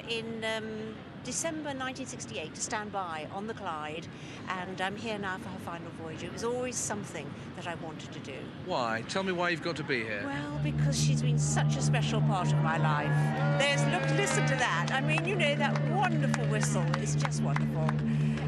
in um, December 1968 to stand by on the Clyde, and I'm here now for her final voyage. It was always something that I wanted to do. Why? Tell me why you've got to be here. Well, because she's been such a special part of my life. There's look, listen to that. I mean, you know that wonderful whistle. is just wonderful.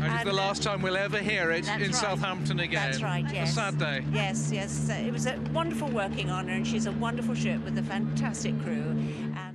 And, it's the last time we'll ever hear it in right. Southampton again. That's right, yes. A sad day. Yes, yes. It was a wonderful working on her, and she's a wonderful ship with a fantastic crew. And